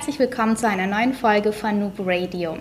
herzlich willkommen zu einer neuen Folge von Noob Radio.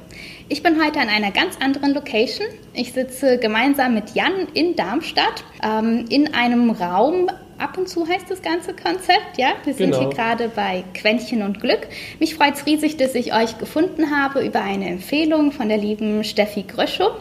Ich bin heute an einer ganz anderen Location. Ich sitze gemeinsam mit Jan in Darmstadt ähm, in einem Raum. Ab und zu heißt das ganze Konzept, ja? Wir sind Genau. hier gerade bei Quäntchen und Glück. Mich freut es riesig, dass ich euch gefunden habe über eine Empfehlung von der lieben Steffi Gröschow.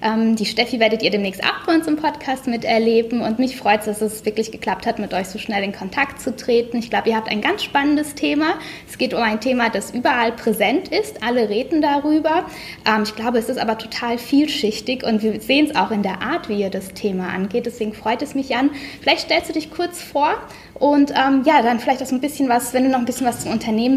Ähm, die Steffi werdet ihr demnächst auch bei uns im Podcast miterleben und mich freut es, dass es wirklich geklappt hat, mit euch so schnell in Kontakt zu treten. Ich glaube, ihr habt ein ganz spannendes Thema. Es geht um ein Thema, das überall präsent ist. Alle reden darüber. Ähm, ich glaube, es ist aber total vielschichtig und wir sehen es auch in der Art, wie ihr das Thema angeht. Deswegen freut es mich an. Vielleicht stellst du dich kurz vor und ähm, ja, dann vielleicht auch so ein bisschen was, wenn du noch ein bisschen was zum Unternehmen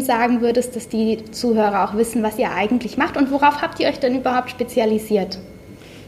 sagen würdest, dass die Zuhörer auch wissen, was ihr eigentlich macht und worauf habt ihr euch denn überhaupt spezialisiert?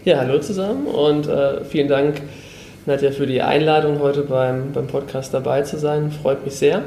Ja, hallo zusammen und äh, vielen Dank, Nadja, für die Einladung, heute beim, beim Podcast dabei zu sein. Freut mich sehr.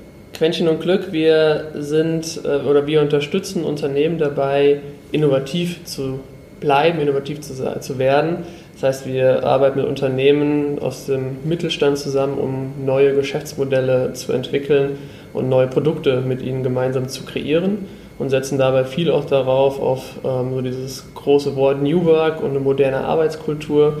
Quäntchen und Glück, wir sind äh, oder wir unterstützen Unternehmen dabei, innovativ zu bleiben, innovativ zu, zu werden. Das heißt, wir arbeiten mit Unternehmen aus dem Mittelstand zusammen, um neue Geschäftsmodelle zu entwickeln und neue Produkte mit ihnen gemeinsam zu kreieren und setzen dabei viel auch darauf, auf ähm, so dieses große Wort New Work und eine moderne Arbeitskultur.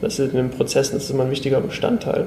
Das ist in den Prozessen das ist immer ein wichtiger Bestandteil,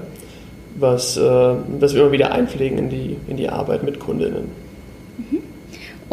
was, äh, was wir immer wieder einpflegen in die, in die Arbeit mit Kundinnen.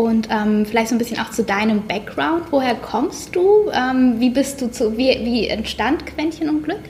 Und ähm, vielleicht so ein bisschen auch zu deinem Background. Woher kommst du? Ähm, wie bist du zu, wie, wie entstand Quäntchen und Glück?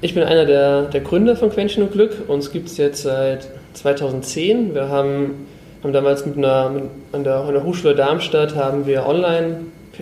Ich bin einer der, der Gründer von Quäntchen und Glück. Uns gibt es jetzt seit 2010. Wir haben, haben damals mit einer, mit, an, der, an der Hochschule Darmstadt haben wir Online,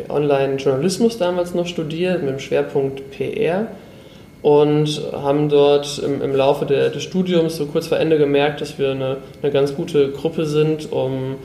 Online-Journalismus damals noch studiert mit dem Schwerpunkt PR und haben dort im, im Laufe der, des Studiums so kurz vor Ende gemerkt, dass wir eine, eine ganz gute Gruppe sind, um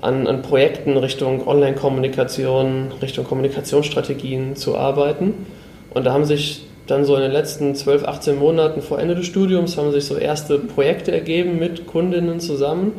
an, an Projekten Richtung Online-Kommunikation, Richtung Kommunikationsstrategien zu arbeiten. Und da haben sich dann so in den letzten 12, 18 Monaten vor Ende des Studiums haben sich so erste Projekte ergeben mit Kundinnen zusammen.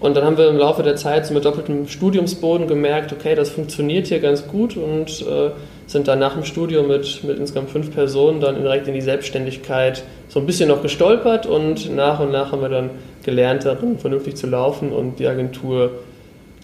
Und dann haben wir im Laufe der Zeit so mit doppeltem Studiumsboden gemerkt, okay, das funktioniert hier ganz gut und äh, sind dann nach dem Studium mit, mit insgesamt fünf Personen dann direkt in die Selbstständigkeit so ein bisschen noch gestolpert und nach und nach haben wir dann gelernt, darin vernünftig zu laufen und die Agentur,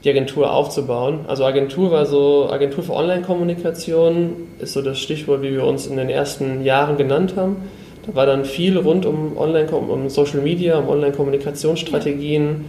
die Agentur aufzubauen. Also Agentur war so, Agentur für Online-Kommunikation ist so das Stichwort, wie wir uns in den ersten Jahren genannt haben. Da war dann viel rund um Online, um Social Media, um Online-Kommunikationsstrategien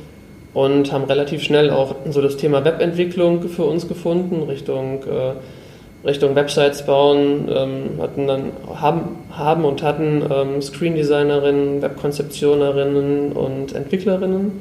und haben relativ schnell auch so das Thema Webentwicklung für uns gefunden, Richtung, äh, Richtung Websites bauen, ähm, hatten dann, haben, haben und hatten ähm, Screen-Designerinnen, Webkonzeptionerinnen und Entwicklerinnen.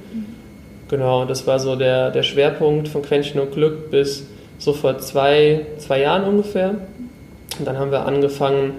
Genau, das war so der, der Schwerpunkt von Quäntchen und Glück bis so vor zwei, zwei Jahren ungefähr. Und dann haben wir angefangen,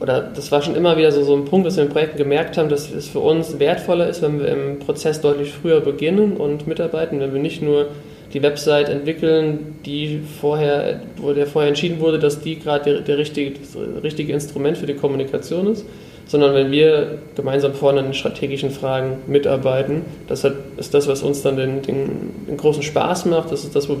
oder das war schon immer wieder so, so ein Punkt, dass wir in Projekten gemerkt haben, dass es für uns wertvoller ist, wenn wir im Prozess deutlich früher beginnen und mitarbeiten, wenn wir nicht nur die Website entwickeln, die vorher, wo der vorher entschieden wurde, dass die gerade der, der richtige, das richtige Instrument für die Kommunikation ist, sondern wenn wir gemeinsam vorne an strategischen Fragen mitarbeiten, das ist das, was uns dann den, den, den großen Spaß macht, das ist das, wo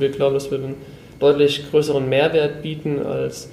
wir glauben, dass wir einen deutlich größeren Mehrwert bieten als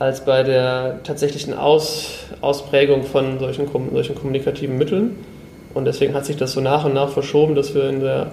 als bei der tatsächlichen Aus, Ausprägung von solchen, solchen kommunikativen Mitteln. Und deswegen hat sich das so nach und nach verschoben, dass wir in der,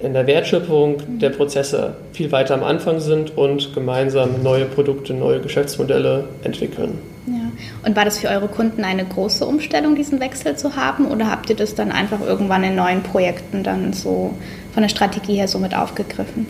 in der Wertschöpfung der Prozesse viel weiter am Anfang sind und gemeinsam neue Produkte, neue Geschäftsmodelle entwickeln. Ja. Und war das für eure Kunden eine große Umstellung, diesen Wechsel zu haben? Oder habt ihr das dann einfach irgendwann in neuen Projekten dann so von der Strategie her so mit aufgegriffen?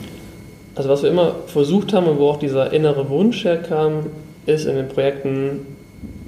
Also was wir immer versucht haben und wo auch dieser innere Wunsch herkam, ist in den Projekten,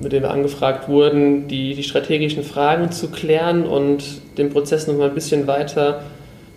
mit denen wir angefragt wurden, die, die strategischen Fragen zu klären und den Prozess noch mal ein bisschen weiter,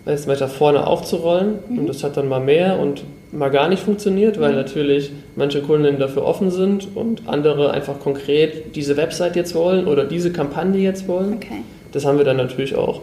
weiter vorne aufzurollen. Und das hat dann mal mehr und mal gar nicht funktioniert, weil natürlich manche Kunden dafür offen sind und andere einfach konkret diese Website jetzt wollen oder diese Kampagne jetzt wollen. Okay. Das haben wir dann natürlich auch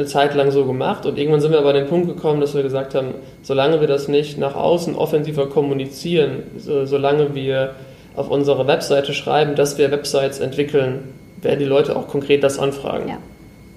eine Zeit lang so gemacht und irgendwann sind wir aber an den Punkt gekommen, dass wir gesagt haben, solange wir das nicht nach außen offensiver kommunizieren, so, solange wir auf unserer Webseite schreiben, dass wir Websites entwickeln, werden die Leute auch konkret das anfragen. Ja.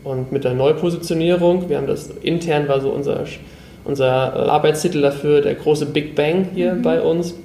Und mit der Neupositionierung, wir haben das intern war so unser, unser Arbeitstitel dafür, der große Big Bang hier bei uns,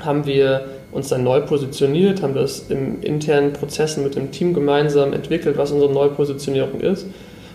haben wir uns dann neu positioniert, haben das im internen Prozessen mit dem Team gemeinsam entwickelt, was unsere Neupositionierung ist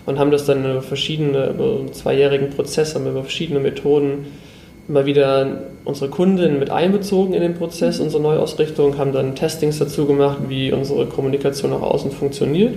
und haben das dann über verschiedene, über einen zweijährigen Prozess, haben über verschiedene Methoden immer wieder unsere Kunden mit einbezogen in den Prozess, unsere Neuausrichtung, haben dann Testings dazu gemacht, wie unsere Kommunikation nach außen funktioniert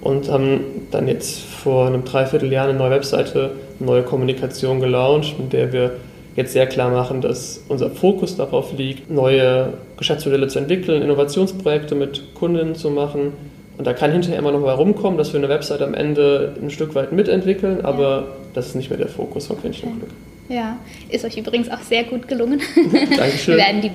und haben dann jetzt vor einem Dreivierteljahr eine neue Webseite, eine neue Kommunikation gelauncht, mit der wir jetzt sehr klar machen, dass unser Fokus darauf liegt, neue Geschäftsmodelle zu entwickeln, Innovationsprojekte mit Kunden zu machen. Und da kann hinterher immer noch mal rumkommen, dass wir eine Website am Ende ein Stück weit mitentwickeln, aber ja. das ist nicht mehr der Fokus von Quäntchen. Glück. Ja, ist euch übrigens auch sehr gut gelungen. Dankeschön. Wir werden die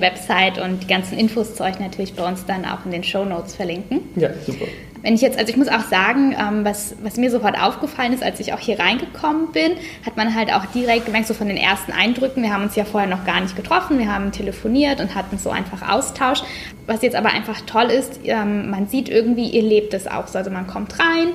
Website und die ganzen Infos zu euch natürlich bei uns dann auch in den Show Notes verlinken. Ja, super. Wenn ich jetzt, also ich muss auch sagen, ähm, was, was mir sofort aufgefallen ist, als ich auch hier reingekommen bin, hat man halt auch direkt gemerkt, so von den ersten Eindrücken, wir haben uns ja vorher noch gar nicht getroffen, wir haben telefoniert und hatten so einfach Austausch. Was jetzt aber einfach toll ist, ähm, man sieht irgendwie, ihr lebt es auch so. Also man kommt rein,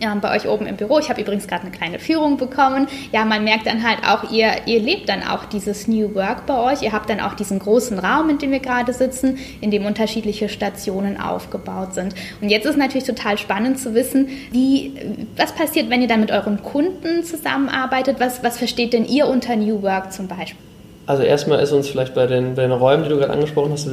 ja, bei euch oben im Büro. Ich habe übrigens gerade eine kleine Führung bekommen. Ja, man merkt dann halt auch, ihr, ihr lebt dann auch dieses New Work bei euch. Ihr habt dann auch diesen großen Raum, in dem wir gerade sitzen, in dem unterschiedliche Stationen aufgebaut sind. Und jetzt ist natürlich total spannend zu wissen, wie, was passiert, wenn ihr dann mit euren Kunden zusammenarbeitet? Was, was versteht denn ihr unter New Work zum Beispiel? Also erstmal ist uns vielleicht bei den, bei den Räumen, die du gerade angesprochen hast, wir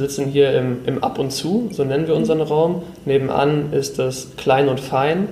sitzen hier im, im Ab und Zu, so nennen wir unseren Raum. Nebenan ist das Klein und Fein.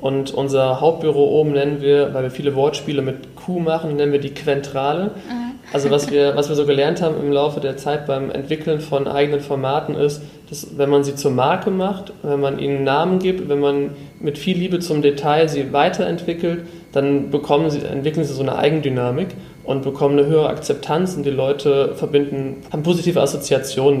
Und unser Hauptbüro oben nennen wir, weil wir viele Wortspiele mit Q machen, nennen wir die Quentrale. Mhm. Also was wir, was wir so gelernt haben im Laufe der Zeit beim Entwickeln von eigenen Formaten ist, dass wenn man sie zur Marke macht, wenn man ihnen Namen gibt, wenn man mit viel Liebe zum Detail sie weiterentwickelt, dann bekommen sie, entwickeln sie so eine Eigendynamik und bekommen eine höhere Akzeptanz und die Leute verbinden, haben positive Assoziationen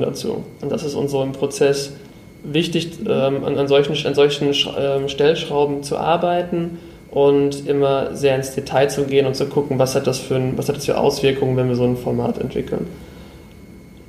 dazu. Und das ist uns so im Prozess wichtig, ähm, an, an, solchen, an solchen ähm, Stellschrauben zu arbeiten und immer sehr ins Detail zu gehen und zu gucken, was hat das für, ein, was hat das für Auswirkungen, wenn wir so ein Format entwickeln.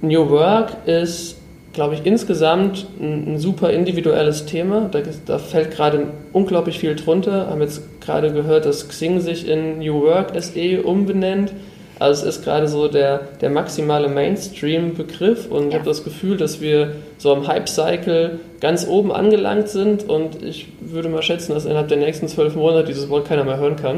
New Work ist, glaube ich, insgesamt ein, ein super individuelles Thema. Da, da fällt gerade unglaublich viel drunter. Haben jetzt gerade gehört, dass Xing sich in New Work SE umbenennt. Also es ist gerade so der, der maximale Mainstream-Begriff und ja. ich habe das Gefühl, dass wir so am Hype-Cycle ganz oben angelangt sind und ich würde mal schätzen, dass innerhalb der nächsten zwölf Monate dieses Wort keiner mehr hören kann,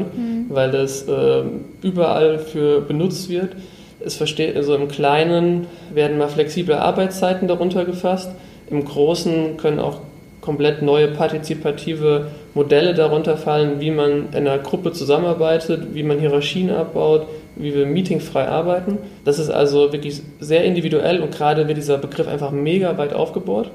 mhm. weil es äh, überall für benutzt wird. Es versteht, also im Kleinen werden mal flexible Arbeitszeiten darunter gefasst, im Großen können auch komplett neue partizipative Modelle darunter fallen, wie man in einer Gruppe zusammenarbeitet, wie man Hierarchien abbaut, wie wir meetingfrei arbeiten. Das ist also wirklich sehr individuell und gerade wird dieser Begriff einfach mega weit aufgebohrt.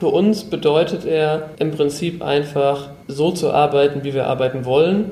Für uns bedeutet er im Prinzip einfach so zu arbeiten, wie wir arbeiten wollen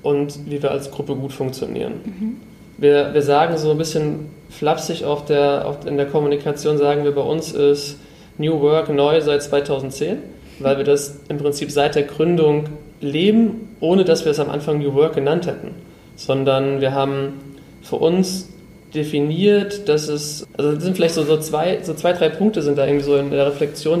und wie wir als Gruppe gut funktionieren. Mhm. Wir, wir sagen so ein bisschen flapsig auf der, auf, in der Kommunikation, sagen wir bei uns ist New Work neu seit 2010, weil wir das im Prinzip seit der Gründung leben, ohne dass wir es am Anfang New Work genannt hätten. Sondern wir haben für uns definiert, dass es, also das sind vielleicht so, so, zwei, so zwei, drei Punkte sind da irgendwie so in der Reflexion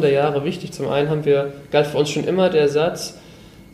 der Jahre wichtig. Zum einen haben wir, galt für uns schon immer der Satz,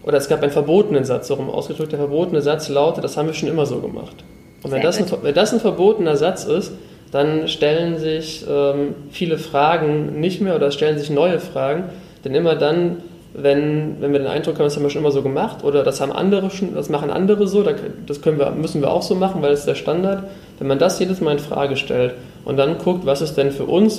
oder es gab einen verbotenen Satz, so rum ausgedrückt, der verbotene Satz lautet, das haben wir schon immer so gemacht. Und wenn das, ein, wenn das ein verbotener Satz ist, dann stellen sich ähm, viele Fragen nicht mehr oder stellen sich neue Fragen, denn immer dann, wenn, wenn wir den Eindruck haben, das haben wir schon immer so gemacht oder das haben andere schon, das machen andere so, das können wir, müssen wir auch so machen, weil es der Standard. Wenn man das jedes Mal in Frage stellt und dann guckt, was ist denn für uns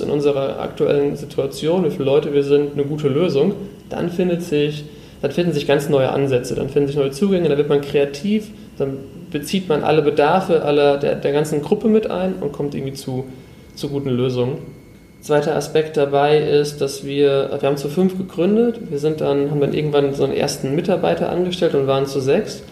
in unserer aktuellen Situation, wie viele Leute wir sind, eine gute Lösung, dann findet sich, dann finden sich ganz neue Ansätze, dann finden sich neue Zugänge, dann wird man kreativ, dann bezieht man alle Bedarfe aller der, der ganzen Gruppe mit ein und kommt irgendwie zu, zu guten Lösungen. Zweiter Aspekt dabei ist, dass wir, wir haben zu fünf gegründet, wir sind dann, haben dann irgendwann so einen ersten Mitarbeiter angestellt und waren zu sechs.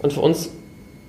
Und für uns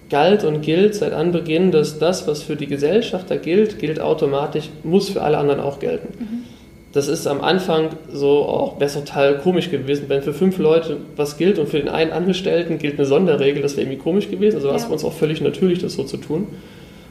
galt und gilt seit Anbeginn, dass das, was für die Gesellschafter gilt, gilt automatisch, muss für alle anderen auch gelten. Mhm. Das ist am Anfang so auch wäre total komisch gewesen, wenn für fünf Leute was gilt und für den einen Angestellten gilt eine Sonderregel, das wäre irgendwie komisch gewesen. Also war es für uns auch völlig natürlich, das so zu tun.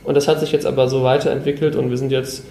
Und das hat sich jetzt aber so weiterentwickelt und wir sind jetzt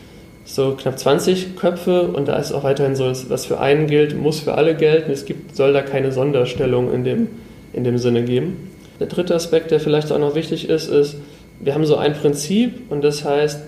so knapp 20 Köpfe und da ist auch weiterhin so, was für einen gilt, muss für alle gelten. Es gibt, soll da keine Sonderstellung in dem, in dem Sinne geben. Der dritte Aspekt, der vielleicht auch noch wichtig ist, ist, wir haben so ein Prinzip und das heißt,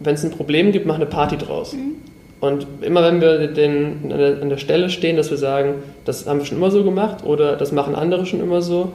wenn es ein Problem gibt, mach eine Party draus. Mhm. Und immer wenn wir den, an, der, an der Stelle stehen, dass wir sagen, das haben wir schon immer so gemacht oder das machen andere schon immer so,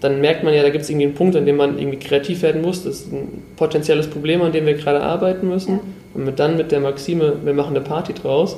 dann merkt man ja, da gibt es irgendwie einen Punkt, an dem man irgendwie kreativ werden muss. Das ist ein potenzielles Problem, an dem wir gerade arbeiten müssen. Ja. Und mit, dann mit der Maxime, wir machen eine Party draus,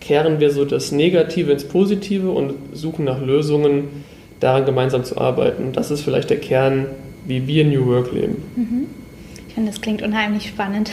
kehren wir so das Negative ins Positive und suchen nach Lösungen, daran gemeinsam zu arbeiten. Das ist vielleicht der Kern, wie wir New Work leben. Mhm. Ich finde, das klingt unheimlich spannend.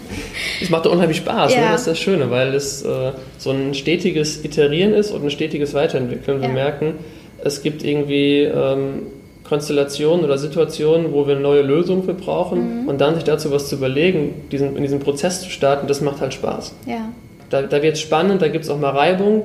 es macht unheimlich Spaß, ne? ja. ne? das ist das Schöne, weil es äh, so ein stetiges Iterieren ist und ein stetiges Weiterentwickeln. Wir ja. merken, es gibt irgendwie ähm, Konstellationen oder Situationen, wo wir eine neue Lösung für brauchen mhm. und dann sich dazu was zu überlegen, diesen, in diesem Prozess zu starten, das macht halt Spaß. Ja. Da, da wird es spannend, da gibt es auch mal Reibung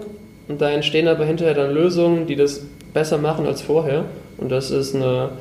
und da entstehen aber hinterher dann Lösungen, die das besser machen als vorher und das ist eine,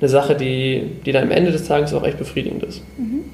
eine Sache, die, die dann am Ende des Tages auch echt befriedigend ist. Mhm.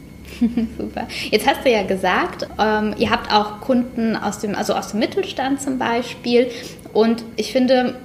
Super. Jetzt hast du ja gesagt, ähm, ihr habt auch Kunden aus dem, also aus dem Mittelstand zum Beispiel. Und ich finde,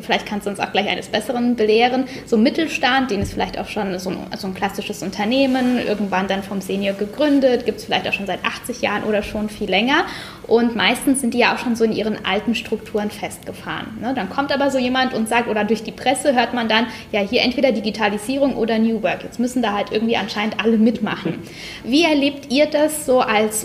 vielleicht kannst du uns auch gleich eines Besseren belehren, so Mittelstand, den ist vielleicht auch schon so ein, so ein klassisches Unternehmen, irgendwann dann vom Senior gegründet, gibt es vielleicht auch schon seit 80 Jahren oder schon viel länger. Und meistens sind die ja auch schon so in ihren alten Strukturen festgefahren. Ne? Dann kommt aber so jemand und sagt, oder durch die Presse hört man dann, ja, hier entweder Digitalisierung oder New Work. Jetzt müssen da halt irgendwie anscheinend alle mitmachen. Wie erlebt ihr das so als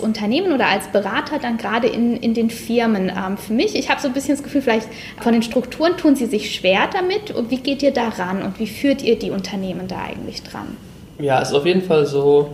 Unternehmen oder als Berater dann gerade in, in den Firmen? Ähm, für mich, ich habe so ein bisschen das Gefühl, vielleicht von den Strukturen tun sie sich schwer damit. Und wie geht ihr da ran und wie führt ihr die Unternehmen da eigentlich dran? Ja, es ist auf jeden Fall so,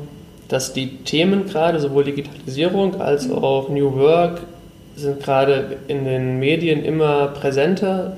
dass die Themen gerade, sowohl Digitalisierung als auch New Work, sind gerade in den Medien immer präsenter.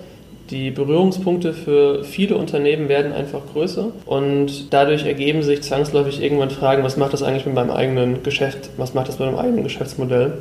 Die Berührungspunkte für viele Unternehmen werden einfach größer und dadurch ergeben sich zwangsläufig irgendwann Fragen, was macht das eigentlich mit meinem eigenen Geschäft, was macht das mit meinem eigenen Geschäftsmodell.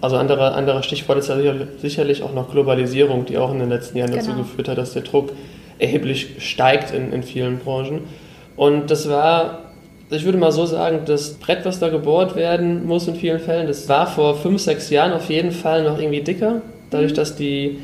Also anderer andere Stichwort ist ja sicherlich auch noch Globalisierung, die auch in den letzten Jahren genau. dazu geführt hat, dass der Druck erheblich steigt in, in vielen Branchen. Und das war ich würde mal so sagen, das Brett, was da gebohrt werden muss in vielen Fällen, das war vor fünf, sechs Jahren auf jeden Fall noch irgendwie dicker. Dadurch, mhm. dass die,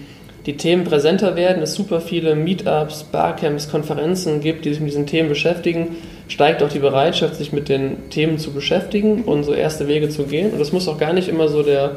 die Themen präsenter werden, es super viele Meetups, Barcamps, Konferenzen gibt, die sich mit diesen Themen beschäftigen, steigt auch die Bereitschaft, sich mit den Themen zu beschäftigen und so erste Wege zu gehen. Und das muss auch gar nicht immer so der,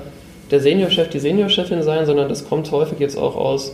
der Seniorchef, die Seniorchefin sein, sondern das kommt häufig jetzt auch aus,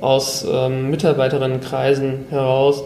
aus ähm, Mitarbeiterinnen-Kreisen heraus,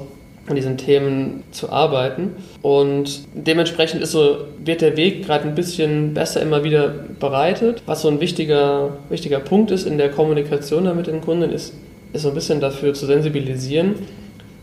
an diesen Themen zu arbeiten. Und dementsprechend ist so, wird der Weg gerade ein bisschen besser immer wieder bereitet. Was so ein wichtiger, wichtiger Punkt ist in der Kommunikation mit den Kunden, ist, ist so ein bisschen dafür zu sensibilisieren,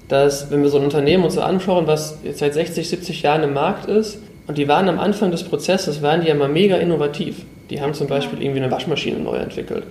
dass wenn wir so ein Unternehmen uns so anschauen, was jetzt seit 60, 70 Jahren im Markt ist, und die waren am Anfang des Prozesses, waren die ja mal mega innovativ. Die haben zum Beispiel irgendwie eine Waschmaschine neu entwickelt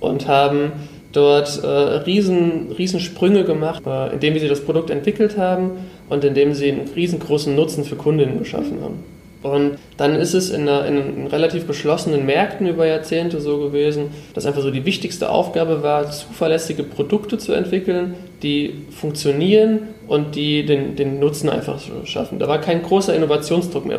und haben dort äh, riesen, riesen Sprünge gemacht, äh, indem sie das Produkt entwickelt haben und indem sie einen riesengroßen Nutzen für Kundinnen geschaffen haben. Und dann ist es in, einer, in, relativ beschlossenen Märkten über Jahrzehnte so gewesen, dass einfach so die wichtigste Aufgabe war, zuverlässige Produkte zu entwickeln, die funktionieren und die den, den Nutzen einfach schaffen. Da war kein großer Innovationsdruck mehr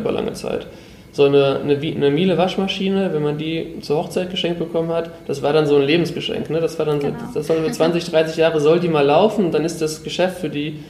über lange Zeit so eine, eine, eine Miele Waschmaschine, wenn man die zur Hochzeit geschenkt bekommen hat, das war dann so ein Lebensgeschenk. Ne? Das war dann, genau. das soll für 20, 30 Jahre soll die mal laufen und dann ist das Geschäft für die,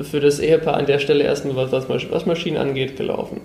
für das Ehepaar an der Stelle erstmal, was, was Waschmaschinen angeht, gelaufen.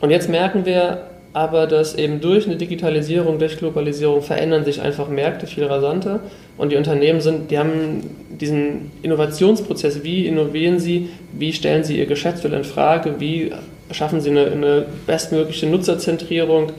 Und jetzt merken wir aber, dass eben durch eine Digitalisierung, durch Globalisierung verändern sich einfach Märkte viel rasanter und die Unternehmen sind, die haben diesen Innovationsprozess, wie innovieren sie, wie stellen sie ihr Geschäftsmodell in Frage, wie schaffen sie eine, eine bestmögliche Nutzerzentrierung.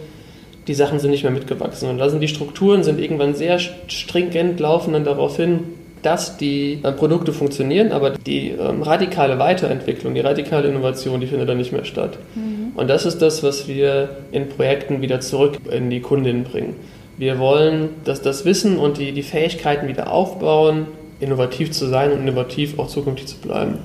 Die Sachen sind nicht mehr mitgewachsen. Und da sind die Strukturen sind irgendwann sehr stringent laufen dann darauf hin, dass die äh, Produkte funktionieren, aber die ähm, radikale Weiterentwicklung, die radikale Innovation, die findet dann nicht mehr statt. Mhm. Und das ist das, was wir in Projekten wieder zurück in die Kundinnen bringen. Wir wollen, dass das Wissen und die, die Fähigkeiten wieder aufbauen, innovativ zu sein und innovativ auch zukünftig zu bleiben.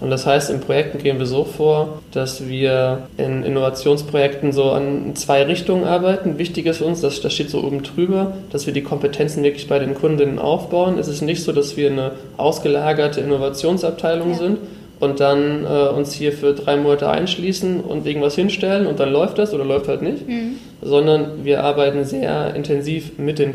Und das heißt, in Projekten gehen wir so vor, dass wir in Innovationsprojekten so an zwei Richtungen arbeiten. Wichtig ist uns, das, das steht so oben drüber, dass wir die Kompetenzen wirklich bei den Kundinnen aufbauen. Es ist nicht so, dass wir eine ausgelagerte Innovationsabteilung ja. sind und dann äh, uns hier für drei Monate einschließen und irgendwas hinstellen und dann läuft das oder läuft halt nicht, mhm. sondern wir arbeiten sehr intensiv mit den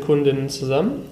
Kundinnen zusammen.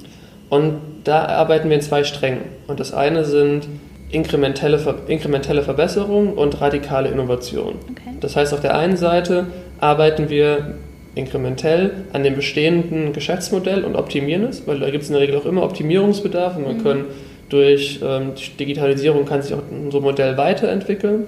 Und da arbeiten wir in zwei Strängen. Und das eine sind inkrementelle, inkrementelle Verbesserung und radikale Innovation. Okay. Das heißt, auf der einen Seite arbeiten wir inkrementell an dem bestehenden Geschäftsmodell und optimieren es, weil da gibt es in der Regel auch immer Optimierungsbedarf und man mhm. können durch ähm, Digitalisierung kann sich auch ein Modell weiterentwickeln.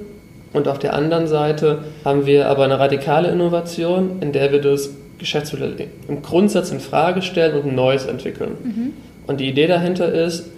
Und auf der anderen Seite haben wir aber eine radikale Innovation, in der wir das Geschäftsmodell im Grundsatz in Frage stellen und ein neues entwickeln. Mhm. Und die Idee dahinter ist,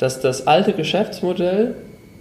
dass das alte Geschäftsmodell,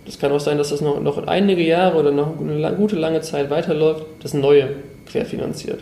das kann auch sein, dass das noch, noch einige Jahre oder noch eine gute lange Zeit weiterläuft, das neue querfinanziert.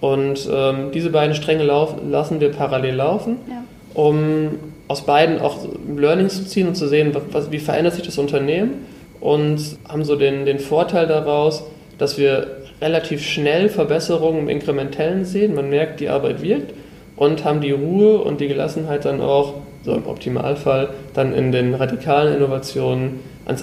Und ähm, diese beiden Stränge lauf, lassen wir parallel laufen, ja. um aus beiden auch Learnings zu ziehen und zu sehen, was, wie verändert sich das Unternehmen und haben so den, den Vorteil daraus, dass wir relativ schnell Verbesserungen im Inkrementellen sehen. Man merkt, die Arbeit wirkt und haben die Ruhe und die Gelassenheit dann auch, so im Optimalfall, dann in den radikalen Innovationen ans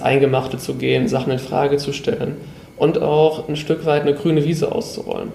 Eingemachte zu gehen, Sachen in Frage zu stellen und auch ein Stück weit eine grüne Wiese auszurollen.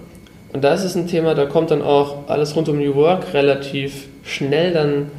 Und da ist es ein Thema, da kommt dann auch alles rund um New Work relativ schnell dann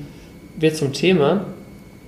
wird zum Thema,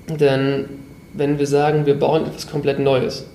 denn wenn wir sagen, wir bauen etwas komplett Neues,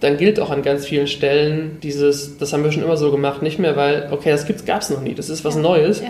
dann gilt auch an ganz vielen Stellen dieses, das haben wir schon immer so gemacht, nicht mehr, weil, okay, das gab es noch nie, das ist was ja. Neues. Ja.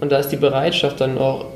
Und da ist die Bereitschaft dann auch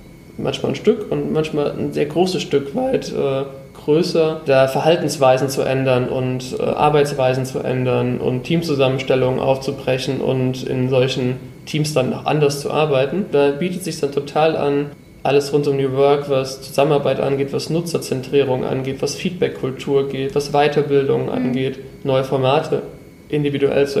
manchmal ein Stück und manchmal ein sehr großes Stück weit äh, größer, da Verhaltensweisen zu ändern und äh, Arbeitsweisen zu ändern und Teamzusammenstellungen aufzubrechen und in solchen Teams dann noch anders zu arbeiten. Da bietet sich dann total an, alles rund um New Work, was Zusammenarbeit angeht, was Nutzerzentrierung angeht, was Feedbackkultur geht, was Weiterbildung mhm. angeht, neue Formate individuell zu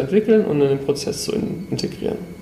entwickeln und in den Prozess zu integrieren.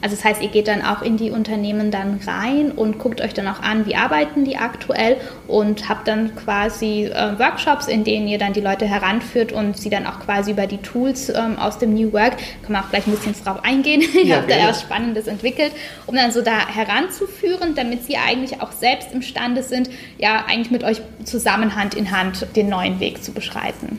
Also das heißt, ihr geht dann auch in die Unternehmen dann rein und guckt euch dann auch an, wie arbeiten die aktuell und habt dann quasi äh, Workshops, in denen ihr dann die Leute heranführt und sie dann auch quasi über die Tools ähm, aus dem New Work, kann man auch gleich ein bisschen drauf eingehen, ihr ja, habt da was Spannendes entwickelt, um dann so da heranzuführen, damit sie eigentlich auch selbst imstande sind, ja eigentlich mit euch zusammen Hand in Hand den neuen Weg zu beschreiten.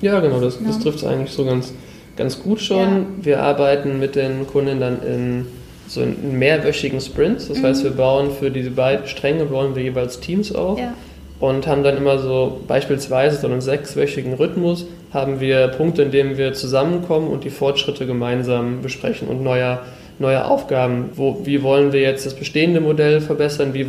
Ja, genau, das, ja. das trifft es eigentlich so ganz ganz gut schon. Ja. Wir arbeiten mit den Kunden dann in so in mehrwöchigen Sprints. Das mhm. heißt, wir bauen für diese beiden Stränge bauen wir jeweils Teams auf ja. und haben dann immer so beispielsweise so einen sechswöchigen Rhythmus haben wir Punkte, in denen wir zusammenkommen und die Fortschritte gemeinsam besprechen und neue, neue Aufgaben. Wo, wie wollen wir jetzt das bestehende Modell verbessern? Wie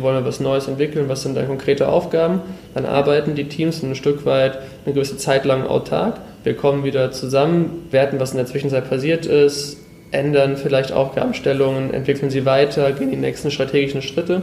wollen wir was Neues entwickeln? Was sind da konkrete Aufgaben? Dann arbeiten die Teams ein Stück weit eine gewisse Zeit lang autark wir kommen wieder zusammen, werten, was in der Zwischenzeit passiert ist, ändern vielleicht Aufgabenstellungen, entwickeln sie weiter, gehen die nächsten strategischen Schritte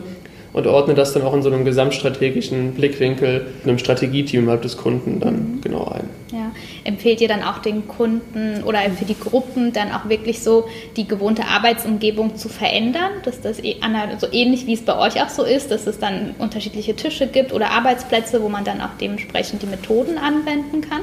und ordnen das dann auch in so einem gesamtstrategischen Blickwinkel, einem Strategieteam innerhalb des Kunden dann mhm. genau ein. Ja. Empfehlt ihr dann auch den Kunden oder für die Gruppen dann auch wirklich so die gewohnte Arbeitsumgebung zu verändern, dass das eh so ähnlich wie es bei euch auch so ist, dass es dann unterschiedliche Tische gibt oder Arbeitsplätze, wo man dann auch dementsprechend die Methoden anwenden kann?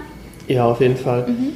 Ja, auf jeden Fall. Mhm.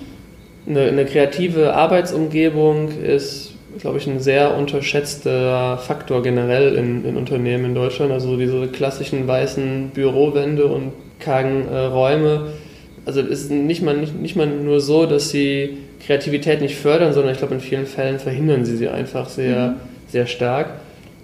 Eine, eine, kreative Arbeitsumgebung ist, glaube ich, ein sehr unterschätzter Faktor generell in, in, Unternehmen in Deutschland. Also diese klassischen weißen Bürowände und kargen äh, Räume. Also es ist nicht mal, nicht, nicht mal nur so, dass sie Kreativität nicht fördern, sondern ich glaube, in vielen Fällen verhindern sie sie einfach sehr, mhm. sehr stark.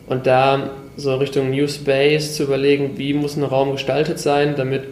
Und da so Richtung New Space zu überlegen, wie muss ein Raum gestaltet sein, damit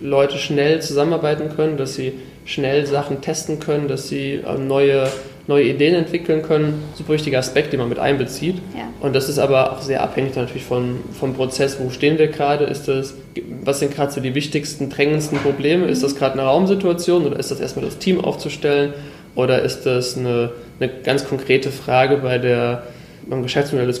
Leute schnell zusammenarbeiten können, dass sie schnell Sachen testen können, dass sie äh, neue, neue Ideen entwickeln können. Super wichtiger Aspekt, den man mit einbezieht. Ja. Und das ist aber auch sehr abhängig natürlich von, vom Prozess. Wo stehen wir gerade? Ist das, was sind gerade so die wichtigsten, drängendsten Probleme? Ist das gerade eine Raumsituation oder ist das erstmal das Team aufzustellen? Oder ist das eine, eine ganz konkrete Frage bei der beim Geschäftsmodell des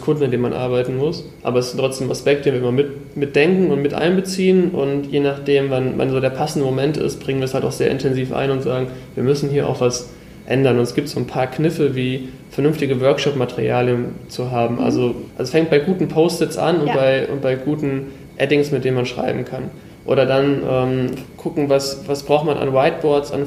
Kunden, in dem man arbeiten muss. Aber es ist trotzdem ein Aspekt, den wir immer mit, mitdenken und mit einbeziehen. Und je nachdem, wann, wann so der passende Moment ist, bringen wir es halt auch sehr intensiv ein und sagen, wir müssen hier auch was ändern. Und es gibt so ein paar Kniffe, wie vernünftige Workshop-Materialien zu haben. Mhm. Also, also es fängt bei guten Post-its an und, ja. bei, und bei guten Addings, mit denen man schreiben kann. Oder dann ähm, gucken, was, was braucht man an Whiteboards, an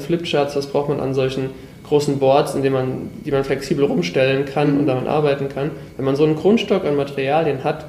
Flipcharts, was braucht man an solchen großen Boards, in denen man, die man flexibel rumstellen kann und damit arbeiten kann. Wenn man so einen Grundstock an Materialien hat,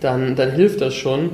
dann, dann hilft das schon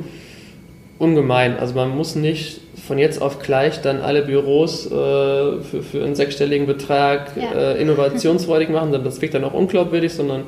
ungemein. Also man muss nicht von jetzt auf gleich dann alle Büros äh, für, für einen sechsstelligen Betrag ja. äh, innovationsfreudig machen, das wirkt dann auch unglaubwürdig, sondern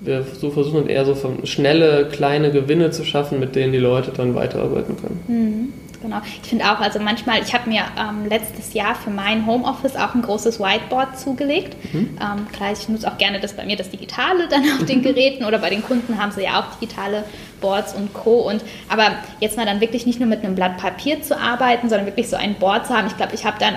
wir so versuchen eher so schnelle, kleine Gewinne zu schaffen, mit denen die Leute dann weiterarbeiten können. Mhm. Genau. Ich finde auch, also manchmal, ich habe mir ähm, letztes Jahr für mein Homeoffice auch ein großes Whiteboard zugelegt. Mhm. Ähm, klar, ich nutze auch gerne das bei mir, das Digitale dann auf den Geräten oder bei den Kunden haben sie ja auch digitale Boards und Co. Und aber jetzt mal dann wirklich nicht nur mit einem Blatt Papier zu arbeiten, sondern wirklich so ein Board zu haben. Ich glaube, ich habe dann,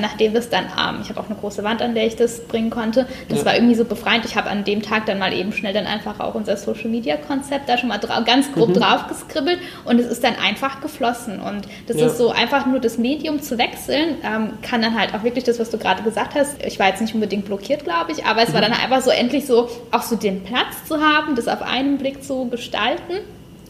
nachdem das dann, ähm, ich habe auch eine große Wand, an der ich das bringen konnte. Das ja. war irgendwie so befreiend. Ich habe an dem Tag dann mal eben schnell dann einfach auch unser Social Media Konzept da schon mal ganz grob mhm. drauf geskribbelt und es ist dann einfach geflossen. Und das ja. ist so einfach nur das Medium zu wechseln, ähm, kann dann halt auch wirklich das, was du gerade gesagt hast. Ich war jetzt nicht unbedingt blockiert, glaube ich, aber es mhm. war dann einfach so endlich so auch so den Platz zu haben, das auf einen Blick zu gestalten.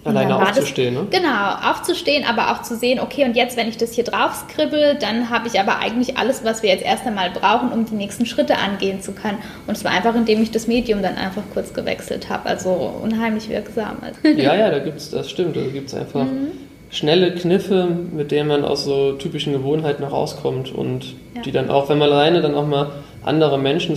Alleine aufzustehen, das, ne? Genau, aufzustehen, aber auch zu sehen, okay, und jetzt, wenn ich das hier drauf skribbel, dann habe ich aber eigentlich alles, was wir jetzt erst einmal brauchen, um die nächsten Schritte angehen zu können. Und es war einfach, indem ich das Medium dann einfach kurz gewechselt habe. Also unheimlich wirksam. Ja, ja, da gibt es, das stimmt, da gibt es einfach mhm. schnelle Kniffe, mit denen man aus so typischen Gewohnheiten rauskommt und ja. die dann auch, wenn man alleine dann auch mal andere Menschen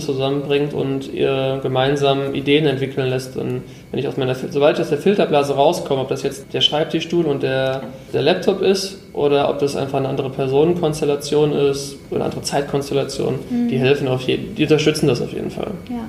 zusammenbringt und ihr gemeinsam Ideen entwickeln lässt. Und wenn ich aus meiner, sobald ich aus der Filterblase rauskomme, ob das jetzt der Schreibtischstuhl und der, der Laptop ist oder ob das einfach eine andere Personenkonstellation ist oder eine andere Zeitkonstellation, mhm. die helfen auf jeden, die unterstützen das auf jeden Fall. Ja.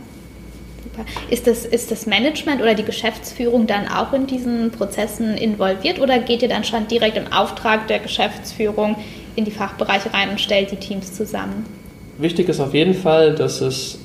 Ist das, ist das Management oder die Geschäftsführung dann auch in diesen Prozessen involviert oder geht ihr dann schon direkt im Auftrag der Geschäftsführung in die Fachbereiche rein und stellt die Teams zusammen? Wichtig ist auf jeden Fall, dass es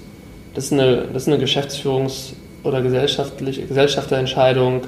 das ist eine, das ist eine Geschäftsführungs- oder gesellschaftliche Gesellschafterentscheidung,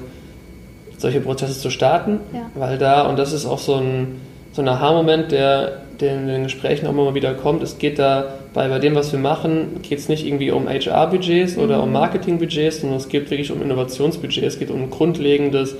solche Prozesse zu starten, ja. weil da, und das ist auch so ein, so ein Aha-Moment, der, der in den Gesprächen auch immer wieder kommt, es geht da bei, bei dem, was wir machen, geht es nicht irgendwie um HR-Budgets oder mhm. um Marketing-Budgets, sondern es geht wirklich um Innovationsbudgets, es geht um ein grundlegendes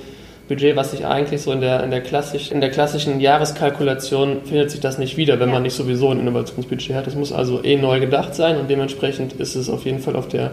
Budget, was sich eigentlich so in der, in der, klassisch, in der klassischen Jahreskalkulation findet sich das nicht wieder, wenn ja. man nicht sowieso ein Innovationsbudget hat. Es muss also eh neu gedacht sein und dementsprechend ist es auf jeden Fall auf der,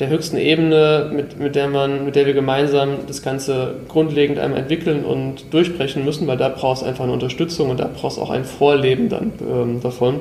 der höchsten Ebene, mit, mit, der man, mit der wir gemeinsam das Ganze grundlegend einmal entwickeln und durchbrechen müssen, weil da brauchst du einfach eine Unterstützung und da brauchst du auch ein Vorleben dann ähm, davon.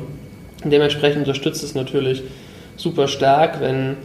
Und dementsprechend unterstützt es natürlich super stark, wenn,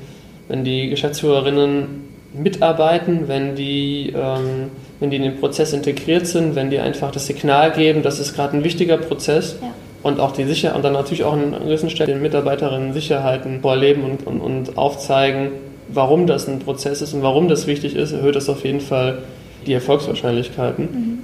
wenn die Geschäftsführerinnen mitarbeiten, wenn die ähm, wenn die in den Prozess integriert sind, wenn die einfach das Signal geben, das ist gerade ein wichtiger Prozess ja. und auch die Sicherheit und dann natürlich auch an gewissen Stellen den Mitarbeiterinnen Sicherheiten vorleben und, und, und aufzeigen, warum das ein Prozess ist und warum das wichtig ist, erhöht das auf jeden Fall die Erfolgswahrscheinlichkeiten. Mhm.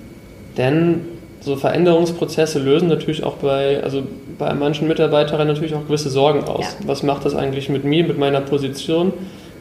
Denn so Veränderungsprozesse lösen natürlich auch bei, also bei manchen Mitarbeiterinnen natürlich auch gewisse Sorgen aus. Ja. Was macht das eigentlich mit mir, mit meiner Position?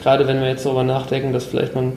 Gerade wenn wir jetzt darüber nachdenken, dass vielleicht man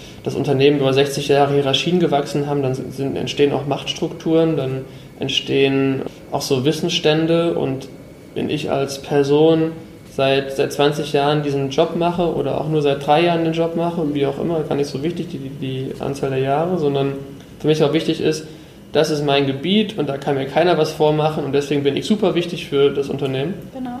das Unternehmen über 60 Jahre Hierarchien gewachsen haben, dann sind, entstehen auch Machtstrukturen, dann entstehen auch so Wissensstände und wenn ich als Person seit, seit 20 Jahren diesen Job mache oder auch nur seit drei Jahren den Job mache, wie auch immer, gar nicht so wichtig, die, die Anzahl der Jahre, sondern für mich auch wichtig ist, das ist mein Gebiet und da kann mir keiner was vormachen und deswegen bin ich super wichtig für das Unternehmen. Genau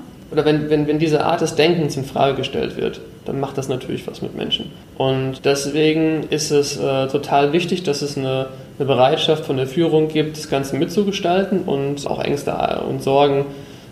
oder wenn, wenn, wenn diese Art des Denkens in Frage gestellt wird, dann macht das natürlich was mit Menschen. Und deswegen ist es äh, total wichtig, dass es eine, eine Bereitschaft von der Führung gibt, das Ganze mitzugestalten und auch Ängste und Sorgen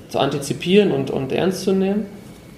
zu antizipieren und, und ernst zu nehmen.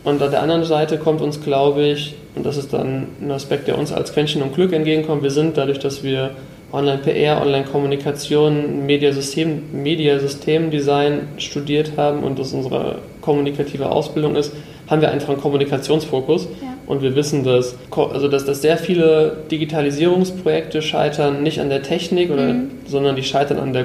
Und an der anderen Seite kommt uns, glaube ich, und das ist dann ein Aspekt, der uns als Quäntchen und Glück entgegenkommt, wir sind dadurch, dass wir Online-PR, Online-Kommunikation, Mediasystem, Mediasystemdesign studiert haben und das unsere kommunikative Ausbildung ist, haben wir einfach einen Kommunikationsfokus. Ja. Und wir wissen, dass, also dass, dass sehr viele Digitalisierungsprojekte scheitern nicht an der Technik, oder, mhm. sondern die scheitern an der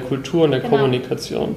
Kultur und der genau. Kommunikation.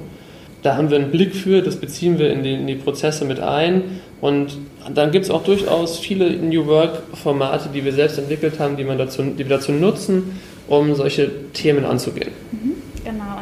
Da haben wir einen Blick für, das beziehen wir in die, in die Prozesse mit ein. Und dann gibt es auch durchaus viele New Work-Formate, die wir selbst entwickelt haben, die, man dazu, die wir dazu nutzen, um solche Themen anzugehen.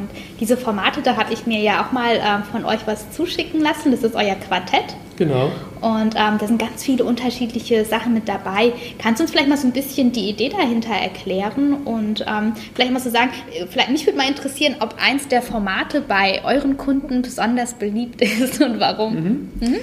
Und diese Formate, da habe ich mir ja auch mal ähm, von euch was zuschicken lassen. Das ist euer Quartett. Genau. Und ähm, da sind ganz viele unterschiedliche Sachen mit dabei. Kannst du uns vielleicht mal so ein bisschen die Idee dahinter erklären und ähm, vielleicht mal so sagen, äh, vielleicht mich würde mal interessieren, ob eins der Formate bei euren Kunden besonders beliebt ist und warum. Mhm. Mhm.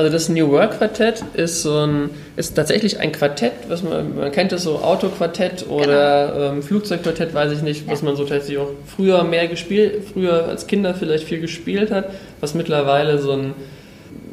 Also das New Work Quartett ist so ein, ist tatsächlich ein Quartett, was man, man kennt es so Autoquartett oder genau. ähm, Flugzeugquartett, weiß ich nicht, ja. was man so tatsächlich auch früher mehr gespielt, früher als Kinder vielleicht viel gespielt hat, was mittlerweile so ein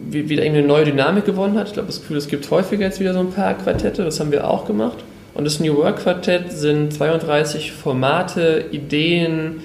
wieder irgendwie eine neue Dynamik gewonnen hat. Ich glaube, das Gefühl, es gibt häufiger jetzt wieder so ein paar Quartette, das haben wir auch gemacht. Und das New Work Quartett sind 32 Formate, Ideen,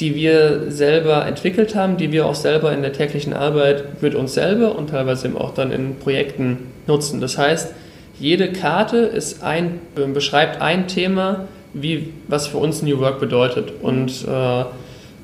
die wir selber entwickelt haben, die wir auch selber in der täglichen Arbeit mit uns selber und teilweise eben auch dann in Projekten nutzen. Das heißt, jede Karte ist ein, beschreibt ein Thema, wie, was für uns New Work bedeutet. Und äh,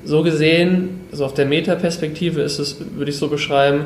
so gesehen, also auf der Metaperspektive ist es, würde ich so beschreiben,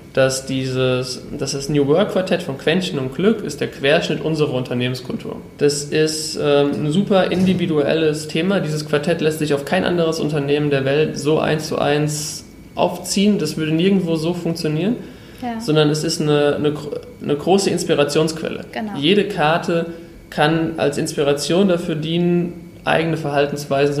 dass dieses, dass das New Work Quartett von Quäntchen und Glück ist der Querschnitt unserer Unternehmenskultur. Das ist ähm, ein super individuelles Thema. Dieses Quartett lässt sich auf kein anderes Unternehmen der Welt so eins zu eins aufziehen. Das würde nirgendwo so funktionieren. Ja. Sondern es ist eine, eine, eine große Inspirationsquelle. Genau. Jede Karte kann als Inspiration dafür dienen, eigene Verhaltensweisen zu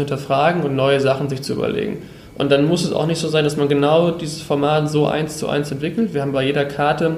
hinterfragen und neue Sachen sich zu überlegen. Und dann muss es auch nicht so sein, dass man genau dieses Format so eins zu eins entwickelt. Wir haben bei jeder Karte,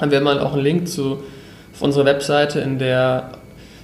haben wir mal auch einen Link zu auf unserer Webseite, in der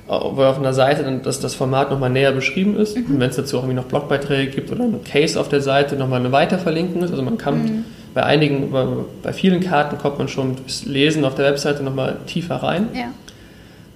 wo auf einer Seite dann dass das Format nochmal näher beschrieben ist. Mhm. Und wenn es dazu auch irgendwie noch Blogbeiträge gibt oder ein Case auf der Seite, nochmal eine Weiterverlinkung ist. Also man kann mhm. bei einigen, bei, bei, vielen Karten kommt man schon durchs Lesen auf der Webseite nochmal tiefer rein. Ja.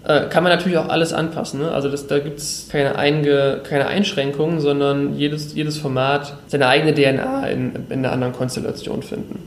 Äh, kann man natürlich auch alles anpassen. Ne? Also das, da gibt es keine, keine Einschränkungen, sondern jedes, jedes Format seine eigene DNA in, in einer anderen Konstellation finden.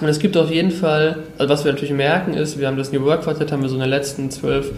Und es gibt auf jeden Fall, also was wir natürlich merken ist, wir haben das New Work Quartet, haben wir so in den letzten zwölf,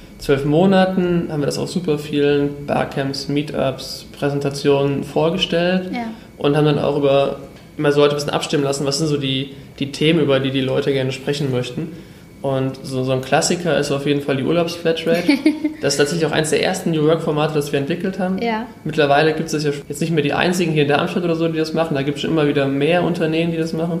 zwölf Monaten, haben wir das auf super vielen Barcamps, Meetups, Präsentationen vorgestellt ja. und haben dann auch über immer so Leute ein bisschen abstimmen lassen, was sind so die, die Themen, über die die Leute gerne sprechen möchten. Und so, so ein Klassiker ist auf jeden Fall die Urlaubsflatrate. Das ist tatsächlich auch eines der ersten New Work-Formate, das wir entwickelt haben. Ja. Mittlerweile gibt es ja jetzt nicht mehr die einzigen hier in Darmstadt oder so, die das machen. Da gibt es schon immer wieder mehr Unternehmen, die das machen,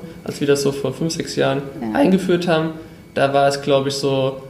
als wir das so vor fünf, sechs Jahren ja. eingeführt haben. Da war es, glaube ich, so,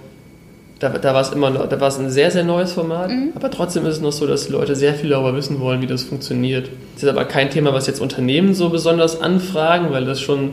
da, da war es immer noch, da war es ein sehr, sehr neues Format. Mhm. Aber trotzdem ist es noch so, dass die Leute sehr viel darüber wissen wollen, wie das funktioniert. Das ist aber kein Thema, was jetzt Unternehmen so besonders anfragen, weil das schon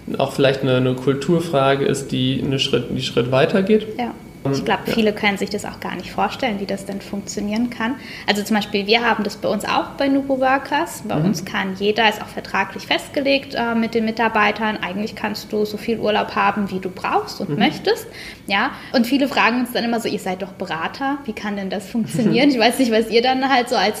auch vielleicht eine, eine Kulturfrage ist, die einen Schritt, einen Schritt weiter geht. Ja. Ich glaube, viele können sich das auch gar nicht vorstellen, wie das denn funktionieren kann. Also zum Beispiel, wir haben das bei uns auch bei Nubo Workers. Bei mhm. uns kann jeder, ist auch vertraglich festgelegt äh, mit den Mitarbeitern, eigentlich kannst du so viel Urlaub haben, wie du brauchst und mhm. möchtest. Ja, und viele fragen uns dann immer so, ihr seid doch Berater, wie kann denn das funktionieren? ich weiß nicht, was ihr dann halt so als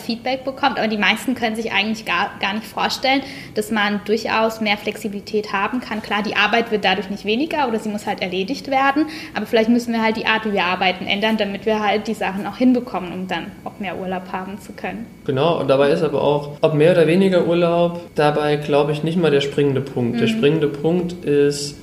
Feedback bekommt, aber die meisten können sich eigentlich gar, gar nicht vorstellen, dass man durchaus mehr Flexibilität haben kann. Klar, die Arbeit wird dadurch nicht weniger oder sie muss halt erledigt werden, aber vielleicht müssen wir halt die Arbeit Art, wie wir arbeiten, ändern, damit wir halt die Sachen auch hinbekommen, um dann auch mehr Urlaub haben zu können. Genau, und dabei ist aber auch, ob mehr oder weniger Urlaub, dabei glaube ich nicht mal der springende Punkt. Mhm. Der springende Punkt ist,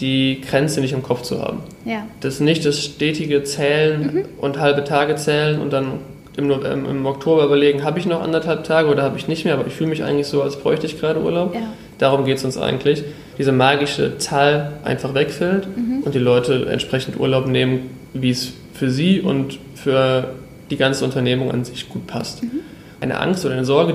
die Grenze nicht im Kopf zu haben. Ja. Das nicht das stetige Zählen mhm. und halbe Tage zählen und dann im, ähm, im Oktober überlegen, habe ich noch anderthalb Tage oder habe ich nicht mehr, aber ich fühle mich eigentlich so, als bräuchte ich gerade Urlaub. Ja. Darum geht es uns eigentlich. Diese magische Zahl einfach wegfällt mhm. und die Leute entsprechend Urlaub nehmen, wie es für sie und für die ganze Unternehmung an sich gut passt. Mhm. Eine Angst oder eine Sorge,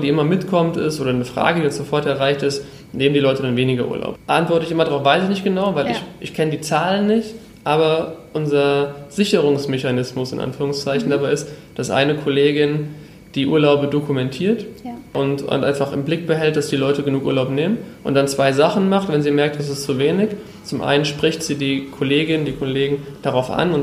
die immer mitkommt, ist oder eine Frage, die sofort erreicht ist, nehmen die Leute dann weniger Urlaub? Antworte ich immer darauf, weiß ich nicht genau, weil ja. ich, ich kenne die Zahlen nicht, aber unser Sicherungsmechanismus in Anführungszeichen mhm. dabei ist, dass eine Kollegin die Urlaube dokumentiert ja. und, und, einfach im Blick behält, dass die Leute genug Urlaub nehmen und dann zwei Sachen macht, wenn sie merkt, das ist zu wenig. Zum einen spricht sie die Kollegin, die Kollegen darauf an und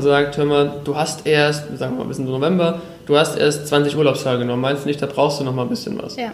sagt, hör mal, du hast erst, sagen wir mal bis November, du hast erst 20 Urlaubstage genommen, meinst du nicht, da brauchst du noch mal ein bisschen was. Ja.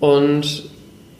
Und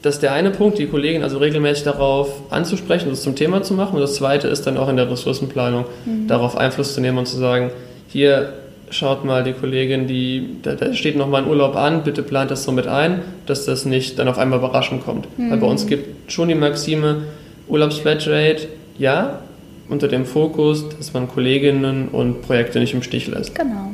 das ist der eine Punkt, die Kollegin also regelmäßig darauf anzusprechen und es zum Thema zu machen. Und das zweite ist dann auch in der Ressourcenplanung mhm. darauf Einfluss zu nehmen und zu sagen, hier schaut mal die Kollegin, die, da, da steht noch mal ein Urlaub an, bitte plant das so mit ein, dass das nicht dann auf einmal überraschend kommt. Mhm. Weil bei uns gibt schon die Maxime, Urlaubsflatrate, ja, unter dem Fokus, dass man Kolleginnen und Projekte nicht im Stich lässt. Genau,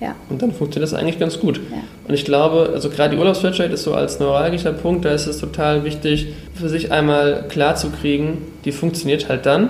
ja. Und dann funktioniert das eigentlich ganz gut. Ja. Und ich glaube, also gerade die Urlaubsflatrate ist so als neuralgischer Punkt, da ist es total wichtig, für sich einmal klar zu kriegen, die funktioniert halt dann,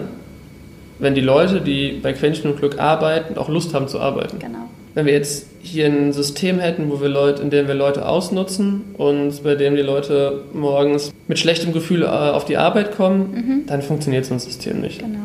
wenn die Leute, die bei Quäntchen und Glück arbeiten, auch Lust haben zu arbeiten. Genau wenn wir jetzt hier ein System hätten, wo wir Leute, in dem wir Leute ausnutzen und bei dem die Leute morgens mit schlechtem Gefühl äh, auf die Arbeit kommen, mhm. dann funktioniert so ein System nicht. Genau.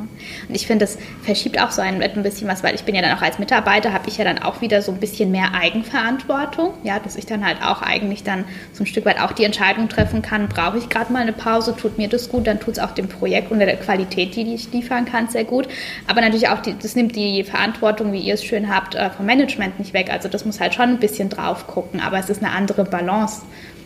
Und ich finde, das verschiebt auch so ein, ein bisschen was, weil ich bin ja dann auch als Mitarbeiter, habe ich ja dann auch wieder so ein bisschen mehr Eigenverantwortung, ja, dass ich dann halt auch eigentlich dann so ein Stück weit auch die Entscheidung treffen kann, brauche ich gerade mal eine Pause, tut mir das gut, dann tut es auch dem Projekt und der Qualität, die ich liefern kann, sehr gut. Aber natürlich auch, die, das nimmt die Verantwortung, wie ihr es schön habt, äh, vom Management nicht weg. Also das muss halt schon ein bisschen drauf gucken, aber es ist eine andere Balance.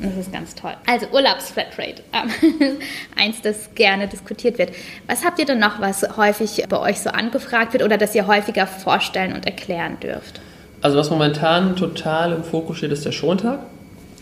Das ist ganz toll. Also Urlaubsflatrate, ähm, eins, das gerne diskutiert wird. Was habt ihr denn noch, was häufig bei euch so angefragt wird oder das ihr häufiger vorstellen und erklären dürft? Also was momentan total im Fokus steht, ist der Schontag.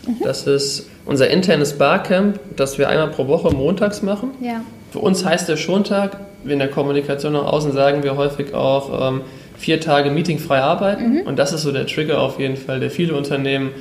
Mhm. Das ist unser internes Barcamp, das wir einmal pro Woche montags machen. Ja. Für uns heißt der Schontag, in der Kommunikation nach außen sagen wir häufig auch ähm, vier Tage meetingfrei arbeiten. Mhm. Und das ist so der Trigger auf jeden Fall, der viele Unternehmen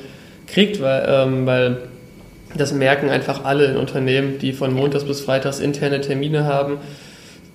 kriegt, weil, ähm, weil das merken einfach alle in Unternehmen, die von Montags bis Freitags interne Termine haben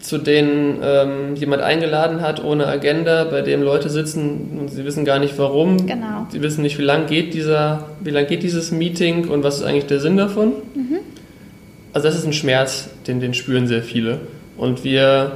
zu denen ähm, jemand eingeladen hat ohne Agenda, bei dem Leute sitzen und sie wissen gar nicht warum. Genau. Sie wissen nicht, wie lang geht dieser, wie lang geht dieses Meeting und was ist eigentlich der Sinn davon. Mhm. Also das ist ein Schmerz, den, den spüren sehr viele. Und wir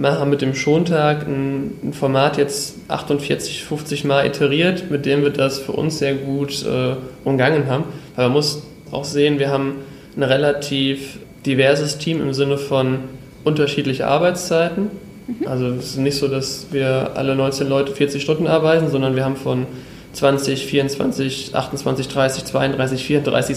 machen mit dem Schontag ein, ein Format jetzt 48, 50 Mal iteriert, mit dem wir das für uns sehr gut äh, umgangen haben. Weil man muss auch sehen, wir haben ein relativ diverses Team im Sinne von unterschiedliche Arbeitszeiten. Mhm. Also es ist nicht so, dass wir alle 19 Leute 40 Stunden arbeiten, sondern wir haben von 20, 24, 28, 30, 32, 34,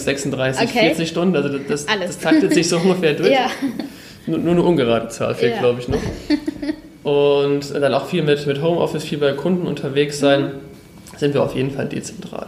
36, okay. 40 Stunden. Also das, das, taktet sich so ungefähr durch. ja. Nur, nur, eine ungerade Zahl fehlt, ja. glaube ich, noch. Und dann auch viel mit, mit Homeoffice, viel bei Kunden unterwegs sein, mhm. sind wir auf jeden Fall dezentral.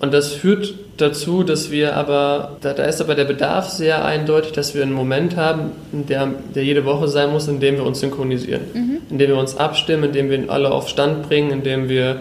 Und das führt dazu, dass wir aber, da, da, ist aber der Bedarf sehr eindeutig, dass wir einen Moment haben, der, der jede Woche sein muss, in dem wir uns synchronisieren, mhm. in dem wir uns abstimmen, in dem wir alle auf Stand bringen, in dem wir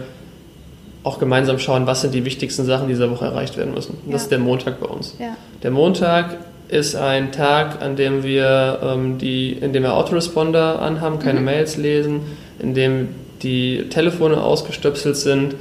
auch gemeinsam schauen, was sind die wichtigsten Sachen dieser Woche erreicht werden müssen. Ja. Das ist der Montag bei uns. Ja. Der Montag ist ein Tag, an dem wir ähm, die, in dem wir Autoresponder anhaben, keine mhm. Mails lesen, in dem die Telefone ausgestöpselt sind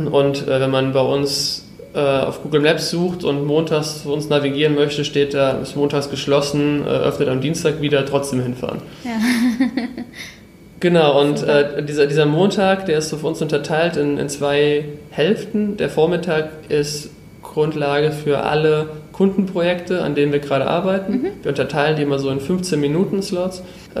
und äh, wenn man bei uns äh, auf Google Maps sucht und montags zu uns navigieren möchte, steht da, ist montags geschlossen, äh, öffnet am Dienstag wieder, trotzdem hinfahren. Ja. genau, und äh, dieser, dieser Montag, der ist so für uns unterteilt in, in zwei Hälften. Der Vormittag ist Grundlage für alle Kundenprojekte, an denen wir gerade arbeiten. Mhm. Wir unterteilen die immer so in 15 Minuten Slots, äh,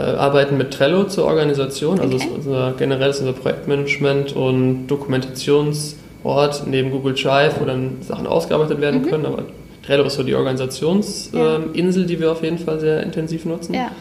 arbeiten mit Trello zur Organisation, also okay. ist unser, generell ist unser Projektmanagement und Dokumentationsort neben Google Drive, wo dann Sachen ausgearbeitet werden mhm. können, aber Trello ist so die Organisationsinsel, ja. die wir auf jeden Fall sehr intensiv nutzen. Ja.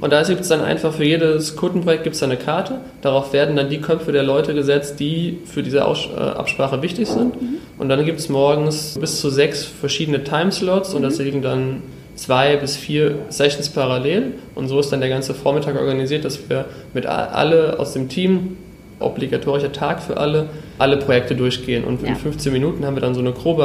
Und da gibt es dann einfach für jedes Kundenprojekt gibt's eine Karte. Darauf werden dann die Köpfe der Leute gesetzt, die für diese Aus äh, Absprache wichtig sind. Mhm. Und dann gibt es morgens bis zu sechs verschiedene Timeslots mhm. und das mhm. liegen dann zwei bis vier Sessions parallel. Und so ist dann der ganze Vormittag organisiert, dass wir mit alle aus dem Team obligatorischer Tag für alle, alle Projekte durchgehen. Und in 15 Minuten haben wir dann so eine grobe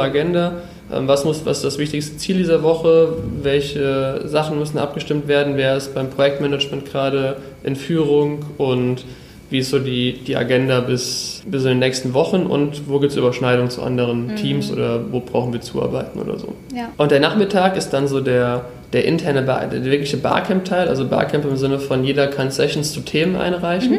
Agenda. Ähm, was, muss, was ist das wichtigste Ziel dieser Woche? Welche Sachen müssen abgestimmt werden? Wer ist beim Projektmanagement gerade in Führung? Und wie ist so die, die Agenda bis, bis in den nächsten Wochen und wo gibt es Überschneidungen zu anderen mhm. Teams oder wo brauchen wir zuarbeiten oder so. Ja. Und der Nachmittag ist dann so der, der interne, Bar, der wirkliche Barcamp-Teil, also Barcamp im Sinne von jeder kann Sessions zu Themen einreichen. Mhm.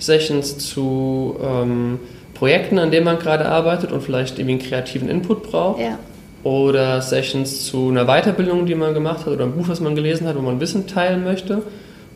Sessions zu ähm, Projekten, an denen man gerade arbeitet und vielleicht irgendwie einen kreativen Input braucht. Ja. Oder Sessions zu einer Weiterbildung, die man gemacht hat oder ein Buch, was man gelesen hat, wo man Wissen teilen möchte.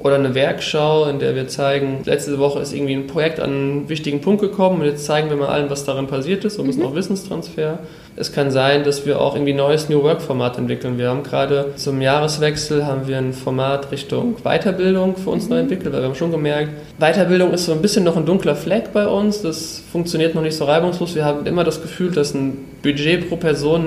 Oder eine Werkschau, in der wir zeigen, letzte Woche ist irgendwie ein Projekt an einen wichtigen Punkt gekommen und jetzt zeigen wir mal allen, was darin passiert ist, so ein bisschen mhm. auch Wissenstransfer. Es kann sein, dass wir auch irgendwie ein neues New Work Format entwickeln. Wir haben gerade zum Jahreswechsel haben wir ein Format Richtung Weiterbildung für uns mhm. neu entwickelt, weil wir haben schon gemerkt, Weiterbildung ist so ein bisschen noch ein dunkler Fleck bei uns. Das funktioniert noch nicht so reibungslos. Wir haben immer das Gefühl, dass ein Budget pro Person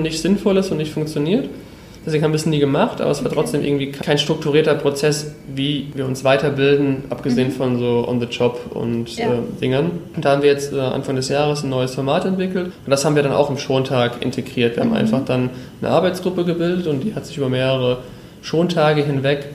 nicht sinnvoll ist und nicht funktioniert. Deswegen haben wir es nie gemacht, aber es war trotzdem irgendwie kein strukturierter Prozess, wie wir uns weiterbilden, abgesehen mhm. von so On-the-Job und ja. äh, Dingern. Und da haben wir jetzt äh, Anfang des Jahres ein neues Format entwickelt und das haben wir dann auch im Schontag integriert. Wir haben mhm. einfach dann eine Arbeitsgruppe gebildet und die hat sich über mehrere Schontage hinweg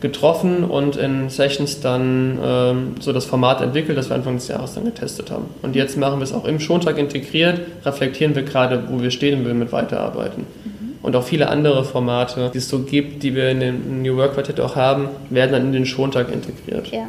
getroffen und in Sessions dann ähm, so das Format entwickelt, das wir Anfang des Jahres dann getestet haben. Und jetzt machen wir es auch im Schontag integriert, reflektieren wir gerade, wo wir stehen und will mit weiterarbeiten. Mhm und auch viele andere Formate, die es so gibt, die wir in dem New Work Quartett auch haben, werden dann in den Schontag integriert. Ja,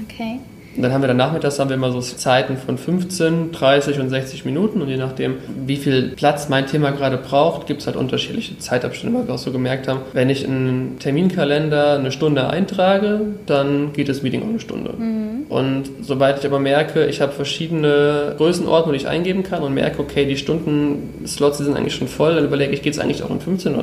okay. Und dann haben wir dann nachmittags haben wir immer so Zeiten von 15, 30 und 60 Minuten und je nachdem, wie viel Platz mein Thema gerade braucht, gibt es halt unterschiedliche Zeitabstände, weil wir auch so gemerkt haben, wenn ich in einen Terminkalender eine Stunde eintrage, dann geht das Meeting auch eine Stunde. Mhm. Und sobald ich aber merke, ich habe verschiedene Größenordnungen, die ich eingeben kann und merke, okay, die Stunden-Slots sind eigentlich schon voll, dann überlege ich, geht es eigentlich auch in 15 oder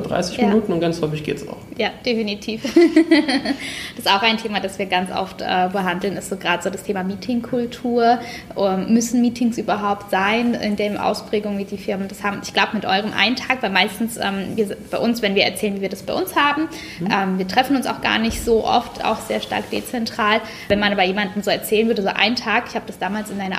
30 ja. Minuten und ganz häufig geht es auch. Ja, definitiv. das ist auch ein Thema, das wir ganz oft äh, behandeln, ist so gerade so das das Thema Meetingkultur. Ähm, müssen Meetings überhaupt sein in der Ausprägung, wie die Firmen das haben? Ich glaube, mit eurem einen Tag, weil meistens ähm, wir, bei uns, wenn wir erzählen, wie wir das bei uns haben, mhm. ähm, wir treffen uns auch gar nicht so oft, auch sehr stark dezentral. Wenn man aber jemandem so erzählen würde, so einen Tag, ich habe das damals in deiner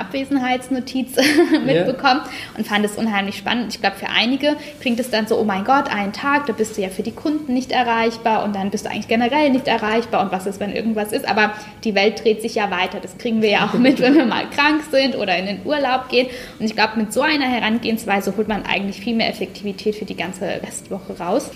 Abwesenheitsnotiz mitbekommen yeah. und fand es unheimlich spannend. Ich glaube, für einige klingt es dann so, oh mein Gott, einen Tag, da bist du ja für die Kunden nicht erreichbar und dann bist du eigentlich generell nicht erreichbar und was ist, wenn irgendwas ist. Aber die Welt dreht sich ja weiter. Das kriegen wir ja auch mit, wenn wir mal krank sind oder in den Urlaub gehen. Und ich glaube, mit so einer Herangehensweise holt man eigentlich viel mehr Effektivität für die ganze Restwoche raus.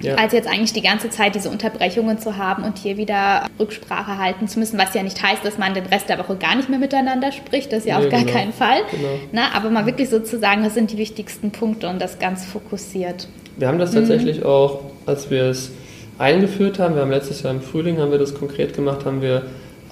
Ja. als jetzt eigentlich die ganze Zeit diese Unterbrechungen zu haben und hier wieder Rücksprache halten zu müssen, was ja nicht heißt, dass man den Rest der Woche gar nicht mehr miteinander spricht, das ist ja nee, auf gar genau. keinen Fall. Genau. Na, aber mal wirklich sozusagen, das sind die wichtigsten Punkte und das ganz fokussiert. Wir haben das tatsächlich mhm. auch, als wir es eingeführt haben, wir haben letztes Jahr im Frühling haben wir das konkret gemacht, haben wir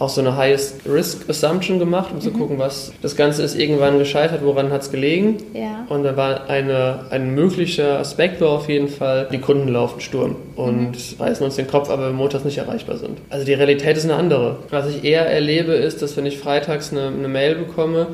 auch so eine Highest-Risk-Assumption gemacht, um mhm. zu gucken, was das Ganze ist irgendwann gescheitert, woran hat es gelegen. Ja. Und da war eine, ein möglicher Aspekt war auf jeden Fall, die Kunden laufen Sturm und mhm. reißen uns den Kopf, aber montags nicht erreichbar sind. Also die Realität ist eine andere. Was ich eher erlebe, ist, dass wenn ich freitags eine, eine Mail bekomme,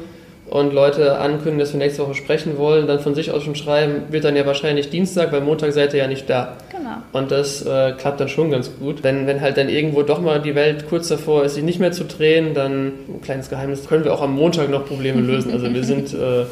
und Leute ankündigen, dass wir nächste Woche sprechen wollen, dann von sich aus schon schreiben, wird dann ja wahrscheinlich Dienstag, weil Montag seid ihr ja nicht da. Genau. Und das äh, klappt dann schon ganz gut. Wenn, wenn halt dann irgendwo doch mal die Welt kurz davor ist, sich nicht mehr zu drehen, dann, ein kleines Geheimnis, können wir auch am Montag noch Probleme lösen. Also wir sind äh,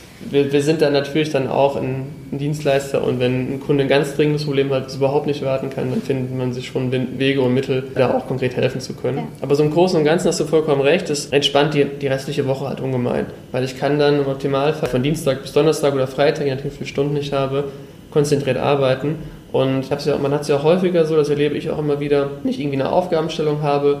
wir, wir, sind dann natürlich dann auch ein, Dienstleister und wenn ein Kunde ein ganz dringendes Problem hat, das überhaupt nicht warten kann, dann findet man sich schon Wege und Mittel, da auch konkret helfen zu können. Ja. Aber so im Großen und Ganzen hast du vollkommen recht, das entspannt die, die restliche Woche halt ungemein, weil ich kann dann im Optimalfall von Dienstag bis Donnerstag oder Freitag, je nachdem wie viele Stunden ich habe, konzentriert arbeiten und ja, man hat es ja häufiger so, das erlebe ich auch immer wieder, wenn ich irgendwie eine Aufgabenstellung habe,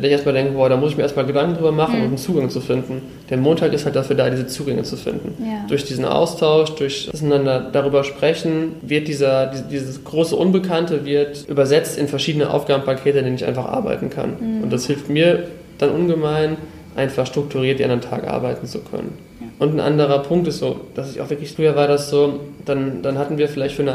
wenn ich erstmal denke, boah, da muss ich mir erstmal Gedanken drüber machen mhm. und einen Zugang zu finden. Der Montag ist halt dafür da, diese Zugänge zu finden. Ja. Durch diesen Austausch, durch das Miteinander darüber sprechen, wird dieser, dieses große Unbekannte wird übersetzt in verschiedene Aufgabenpakete, in denen ich einfach arbeiten kann. Mhm. Und das hilft mir dann ungemein, einfach strukturiert an einem Tag arbeiten zu können. Ja. Und ein anderer Punkt ist so, dass ich auch wirklich, früher war das so, dann, dann hatten wir vielleicht für eine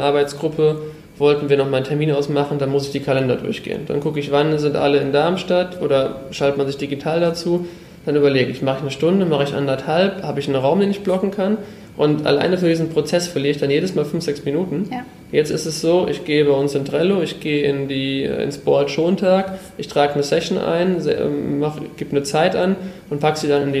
Arbeitsgruppe wollten wir noch mal einen Termin ausmachen, dann muss ich die Kalender durchgehen. Dann gucke ich, wann sind alle in Darmstadt oder schaltet man sich digital dazu. Dann überlege ich, mache ich eine Stunde, mache ich anderthalb, habe ich einen Raum, den ich blocken kann. Und alleine für diesen Prozess verliere ich dann jedes Mal fünf, sechs Minuten. Ja. Jetzt ist es so, ich gehe bei uns in Trello, ich gehe in die, ins Board Schontag, ich trage eine Session ein, ähm, gebe eine Zeit an und packe sie dann in die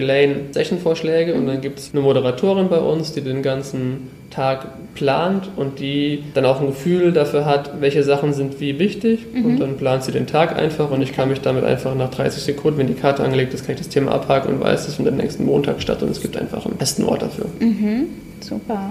Lane Session-Vorschläge und dann gibt es eine Moderatorin bei uns, die den ganzen Tag plant und die dann auch ein Gefühl dafür hat, welche Sachen sind wie wichtig mhm. und dann plant sie den Tag einfach und ich kann mich damit einfach nach 30 Sekunden, wenn die Karte angelegt ist, kann ich das Thema abhaken und weiß, es findet nächsten Montag statt und es gibt einfach einen besten Ort dafür. Mhm. Super.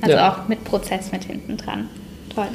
Also ja. auch mit Prozess mit hinten dran. Toll.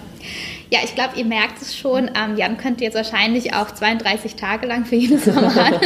Ja, ich glaube, ihr merkt es schon. Ähm, Jan könnte jetzt wahrscheinlich auch 32 Tage lang für jedes Format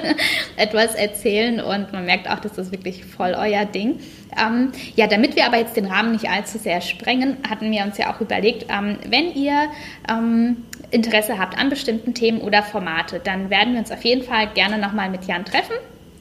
etwas erzählen und man merkt auch, dass das wirklich voll euer Ding. Ähm, ja, damit wir aber jetzt den Rahmen nicht allzu sehr sprengen, hatten wir uns ja auch überlegt, ähm, wenn ihr ähm, Interesse habt an bestimmten Themen oder Formate, dann werden wir uns auf jeden Fall gerne nochmal mit Jan treffen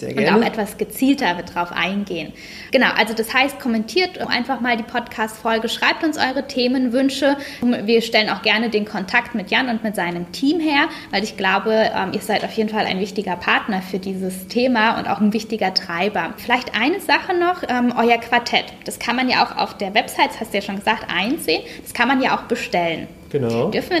sehr gerne. Und auch etwas gezielter darauf eingehen. Genau, also das heißt, kommentiert einfach mal die Podcast-Folge, schreibt uns eure Themenwünsche. Wir stellen auch gerne den Kontakt mit Jan und mit seinem Team her, weil ich glaube, ähm, ihr seid auf jeden Fall ein wichtiger Partner für dieses Thema und auch ein wichtiger Treiber. Vielleicht eine Sache noch, ähm, euer Quartett. Das kann man ja auch auf der Website, das hast du ja schon gesagt, einsehen. Das kann man ja auch bestellen. Genau. Dürfen wir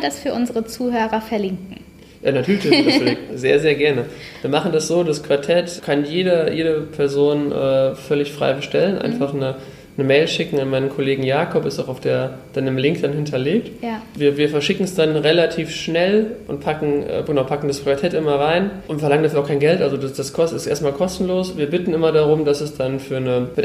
das für unsere Zuhörer verlinken? Ja, natürlich dürfen wir das sehr, sehr gerne. Wir machen das so, das Quartett kann jede, jede Person äh, völlig frei bestellen. Mhm. Einfach eine, eine Mail schicken an meinen Kollegen Jakob, ist auch auf der, dann im Link dann hinterlegt. Ja. Wir, wir verschicken es dann relativ schnell und packen, äh, genau, packen das Quartett immer rein und verlangen dafür auch kein Geld. Also das, das kost, ist erstmal kostenlos. Wir bitten immer darum, dass es dann für eine, mit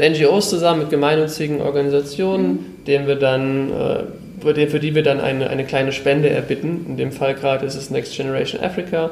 NGOs zusammen, mit gemeinnützigen Organisationen, mhm. denen wir dann äh, für die wir dann eine, eine kleine Spende erbitten. In dem Fall gerade ist es Next Generation Africa.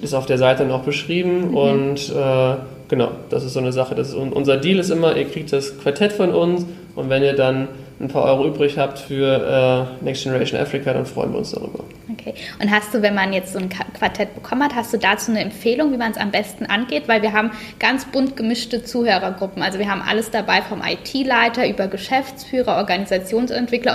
Ist auf der Seite noch beschrieben mhm. und äh, genau, das ist so eine Sache. Das ist, unser Deal ist immer, ihr kriegt das Quartett von uns und wenn ihr dann ein paar Euro übrig habt für äh, Next Generation Africa, dann freuen wir uns darüber. Okay. Und hast du, wenn man jetzt so ein Quartett bekommen hat, hast du dazu eine Empfehlung, wie man es am besten angeht? Weil wir haben ganz bunt gemischte Zuhörergruppen. Also wir haben alles dabei vom IT-Leiter über Geschäftsführer, Organisationsentwickler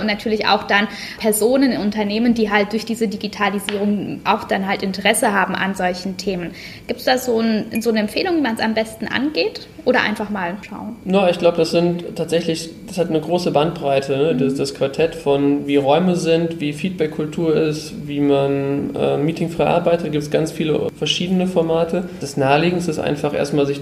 und natürlich auch dann Personen in Unternehmen, die halt durch diese Digitalisierung auch dann halt Interesse haben an solchen Themen. Gibt es da so, ein, so eine Empfehlung, wie man es am besten angeht? Oder einfach mal schauen? No, ich glaube, das sind tatsächlich, das hat eine große Bandbreite. Ne? Das, das Quartett von wie Räume sind, wie Feedback-Kultur ist, wie man äh, meetingfrei arbeitet, gibt es ganz viele verschiedene Formate. Das Naheliegendste ist einfach erstmal sich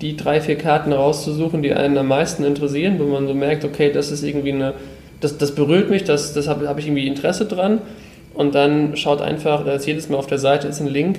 die drei, vier Karten rauszusuchen, die einen am meisten interessieren, wo man so merkt, okay, das ist irgendwie eine, das, das berührt mich, das, das habe hab ich irgendwie Interesse dran. Und dann schaut einfach, da ist jedes Mal auf der Seite ist ein Link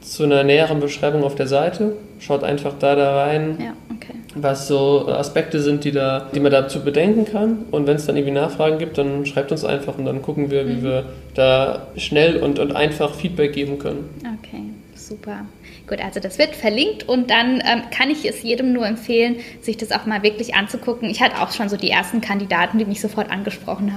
zu einer näheren Beschreibung auf der Seite. Schaut einfach da da rein, ja, okay. Was so Aspekte sind, die, da, die man dazu bedenken kann. Und wenn es dann irgendwie Nachfragen gibt, dann schreibt uns einfach und dann gucken wir, mhm. wie wir da schnell und, und einfach Feedback geben können. Okay, super. Gut, also das wird verlinkt und dann ähm, kann ich es jedem nur empfehlen, sich das auch mal wirklich anzugucken. Ich hatte auch schon so die ersten Kandidaten, die mich sofort angesprochen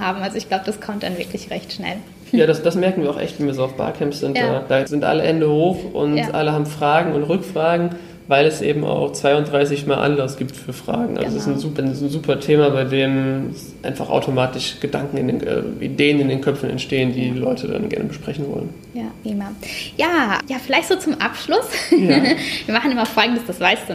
haben. Also ich glaube, das kommt dann wirklich recht schnell. Ja, das, das merken wir auch echt, wenn wir so auf Barcamps sind. Ja. Da, da, sind alle Hände hoch und ja. alle haben Fragen und Rückfragen weil es eben auch 32 Mal Anlass gibt für Fragen. Also es ist ein genau. super, ein super Thema, bei dem einfach automatisch Gedanken, in den, äh, Ideen in den Köpfen entstehen, die, die Leute dann gerne besprechen wollen. Ja, immer. Ja, ja, vielleicht so zum Abschluss. Ja. Wir machen immer Folgendes, das weißt du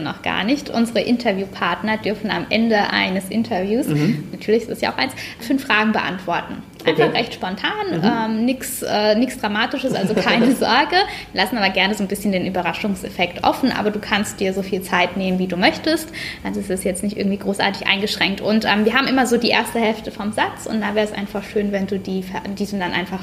noch gar nicht. Unsere Interviewpartner dürfen am Ende eines Interviews, mhm. natürlich ist es ja auch eins, fünf Fragen beantworten. Einfach okay. recht spontan, mhm. ähm, nichts äh, Dramatisches, also keine Sorge. Wir lassen aber gerne so ein bisschen den Überraschungseffekt offen, aber du kannst dir so viel Zeit nehmen, wie du möchtest. Also es ist jetzt nicht irgendwie großartig eingeschränkt. Und ähm, wir haben immer so die erste Hälfte vom Satz und da wäre es einfach schön, wenn du die, diesen dann einfach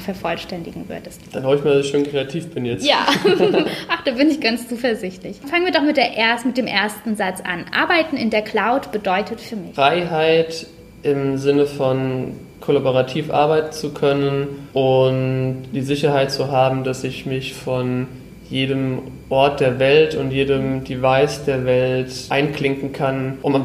vervollständigen würdest. Dann hoffe ich mal, dass ich schon kreativ bin jetzt. Ja, ach, da bin ich ganz zuversichtlich. Fangen wir doch mit, der erst, mit dem ersten Satz an. Arbeiten in der Cloud bedeutet für mich Freiheit im Sinne von kollaborativ arbeiten zu können und die Sicherheit zu haben, dass ich mich von jedem Ort der Welt und jedem Device der Welt einklinken kann, um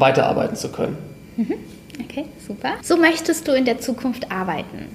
weiterarbeiten zu können. Mhm. Okay, super. So möchtest du in der Zukunft arbeiten?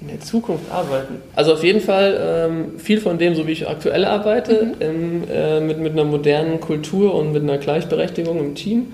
In der Zukunft arbeiten? Also auf jeden Fall ähm, viel von dem, so wie ich aktuell arbeite, mhm. im, äh, mit, mit einer modernen Kultur und mit einer Gleichberechtigung im Team.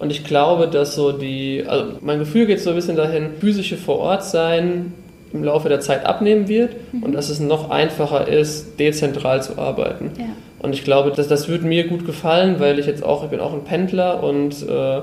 Und ich glaube, dass so die, also mein Gefühl geht so ein bisschen dahin, physische vor Ort sein im Laufe der Zeit abnehmen wird mhm. und dass es noch einfacher ist, dezentral zu arbeiten. Ja. Und ich glaube, dass das würde mir gut gefallen, weil ich jetzt auch, ich bin auch ein Pendler und äh,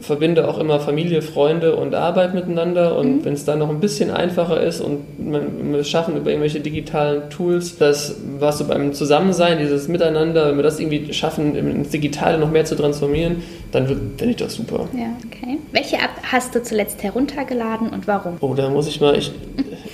verbinde auch immer Familie, Freunde und Arbeit miteinander. Und mhm. wenn es dann noch ein bisschen einfacher ist und wir schaffen über irgendwelche digitalen Tools, das, was so beim Zusammensein, dieses Miteinander, wenn wir das irgendwie schaffen, ins Digitale noch mehr zu transformieren, dann finde ich das super. Ja, okay. Welche App hast du zuletzt heruntergeladen und warum? Oh, da muss ich mal, ich,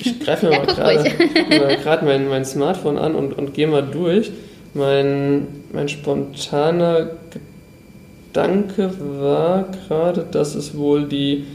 ich greife mir ja, mal gerade mein, mein Smartphone an und, und gehe mal durch. Mein, mein spontaner Gedanke war gerade, dass es wohl die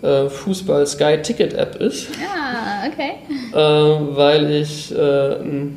äh, Fußball Sky Ticket App ist. Ah, okay. Äh, weil ich äh, ein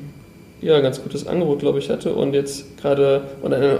ja, ganz gutes Angebot, glaube ich, hatte und jetzt gerade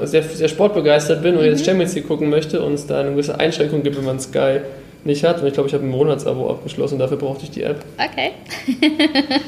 sehr, sehr sportbegeistert bin und mhm. jetzt Champions League gucken möchte und es da eine gewisse Einschränkung gibt, wenn man Sky nicht hat. Und ich glaube, ich habe ein Monatsabo abgeschlossen, dafür brauchte ich die App. Okay.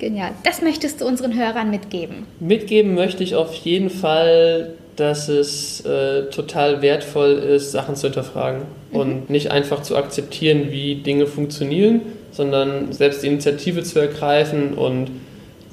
Genial. Das möchtest du unseren Hörern mitgeben? Mitgeben möchte ich auf jeden Fall dass es äh, total wertvoll ist, Sachen zu hinterfragen mhm. und nicht einfach zu akzeptieren, wie Dinge funktionieren, sondern selbst die Initiative zu ergreifen und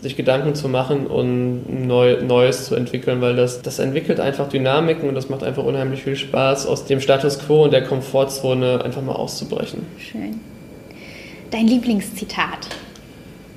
sich Gedanken zu machen und neu, Neues zu entwickeln, weil das, das entwickelt einfach Dynamiken und das macht einfach unheimlich viel Spaß, aus dem Status quo und der Komfortzone einfach mal auszubrechen. Schön. Dein Lieblingszitat?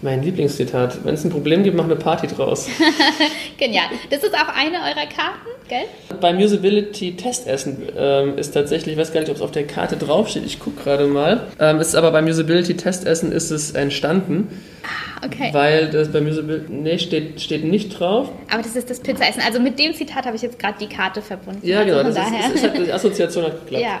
Mein Lieblingszitat. Wenn es ein Problem gibt, mach eine Party draus. Genial. Das ist auch eine eurer Karten, gell? Beim Usability Testessen ähm, ist tatsächlich, ich weiß gar nicht, ob es auf der Karte draufsteht, ich gucke gerade mal. Ähm, ist aber beim Usability Testessen ist es entstanden. Ah, okay. Weil das beim Usability, nee, steht, steht nicht drauf. Aber das ist das Pizzaessen. Also mit dem Zitat habe ich jetzt gerade die Karte verbunden. Ja, genau. Also das ist, ist halt, die Assoziation hat geklappt. Ja,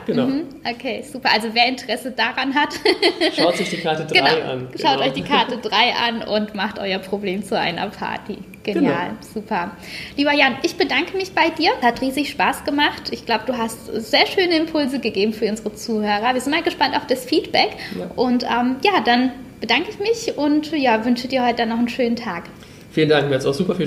genau. Mhm. Okay, super. Also wer Interesse daran hat, schaut sich die Karte 3 genau. an. Genau. Schaut euch die Karte 3 an und macht euer Problem zu einer Party. Genial, genau. super. Lieber Jan, ich bedanke mich bei dir. Hat riesig Spaß gemacht. Ich glaube, du hast sehr schöne Impulse gegeben für unsere Zuhörer. Wir sind mal gespannt auf das Feedback. Ja. Und ähm, ja, dann bedanke ich mich und ja, wünsche dir heute dann noch einen schönen Tag. Vielen Dank, mir hat es auch super viel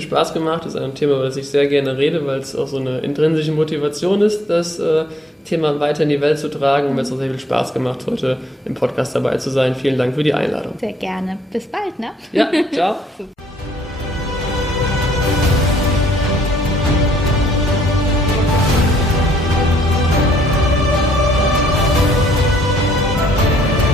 Spaß gemacht. Das ist ein Thema, über das ich sehr gerne rede, weil es auch so eine intrinsische Motivation ist, das äh, Thema weiter in die Welt zu tragen. Und mir hat es auch sehr viel Spaß gemacht, heute im Podcast dabei zu sein. Vielen Dank für die Einladung. Sehr gerne. Bis bald, ne? Ja, ciao.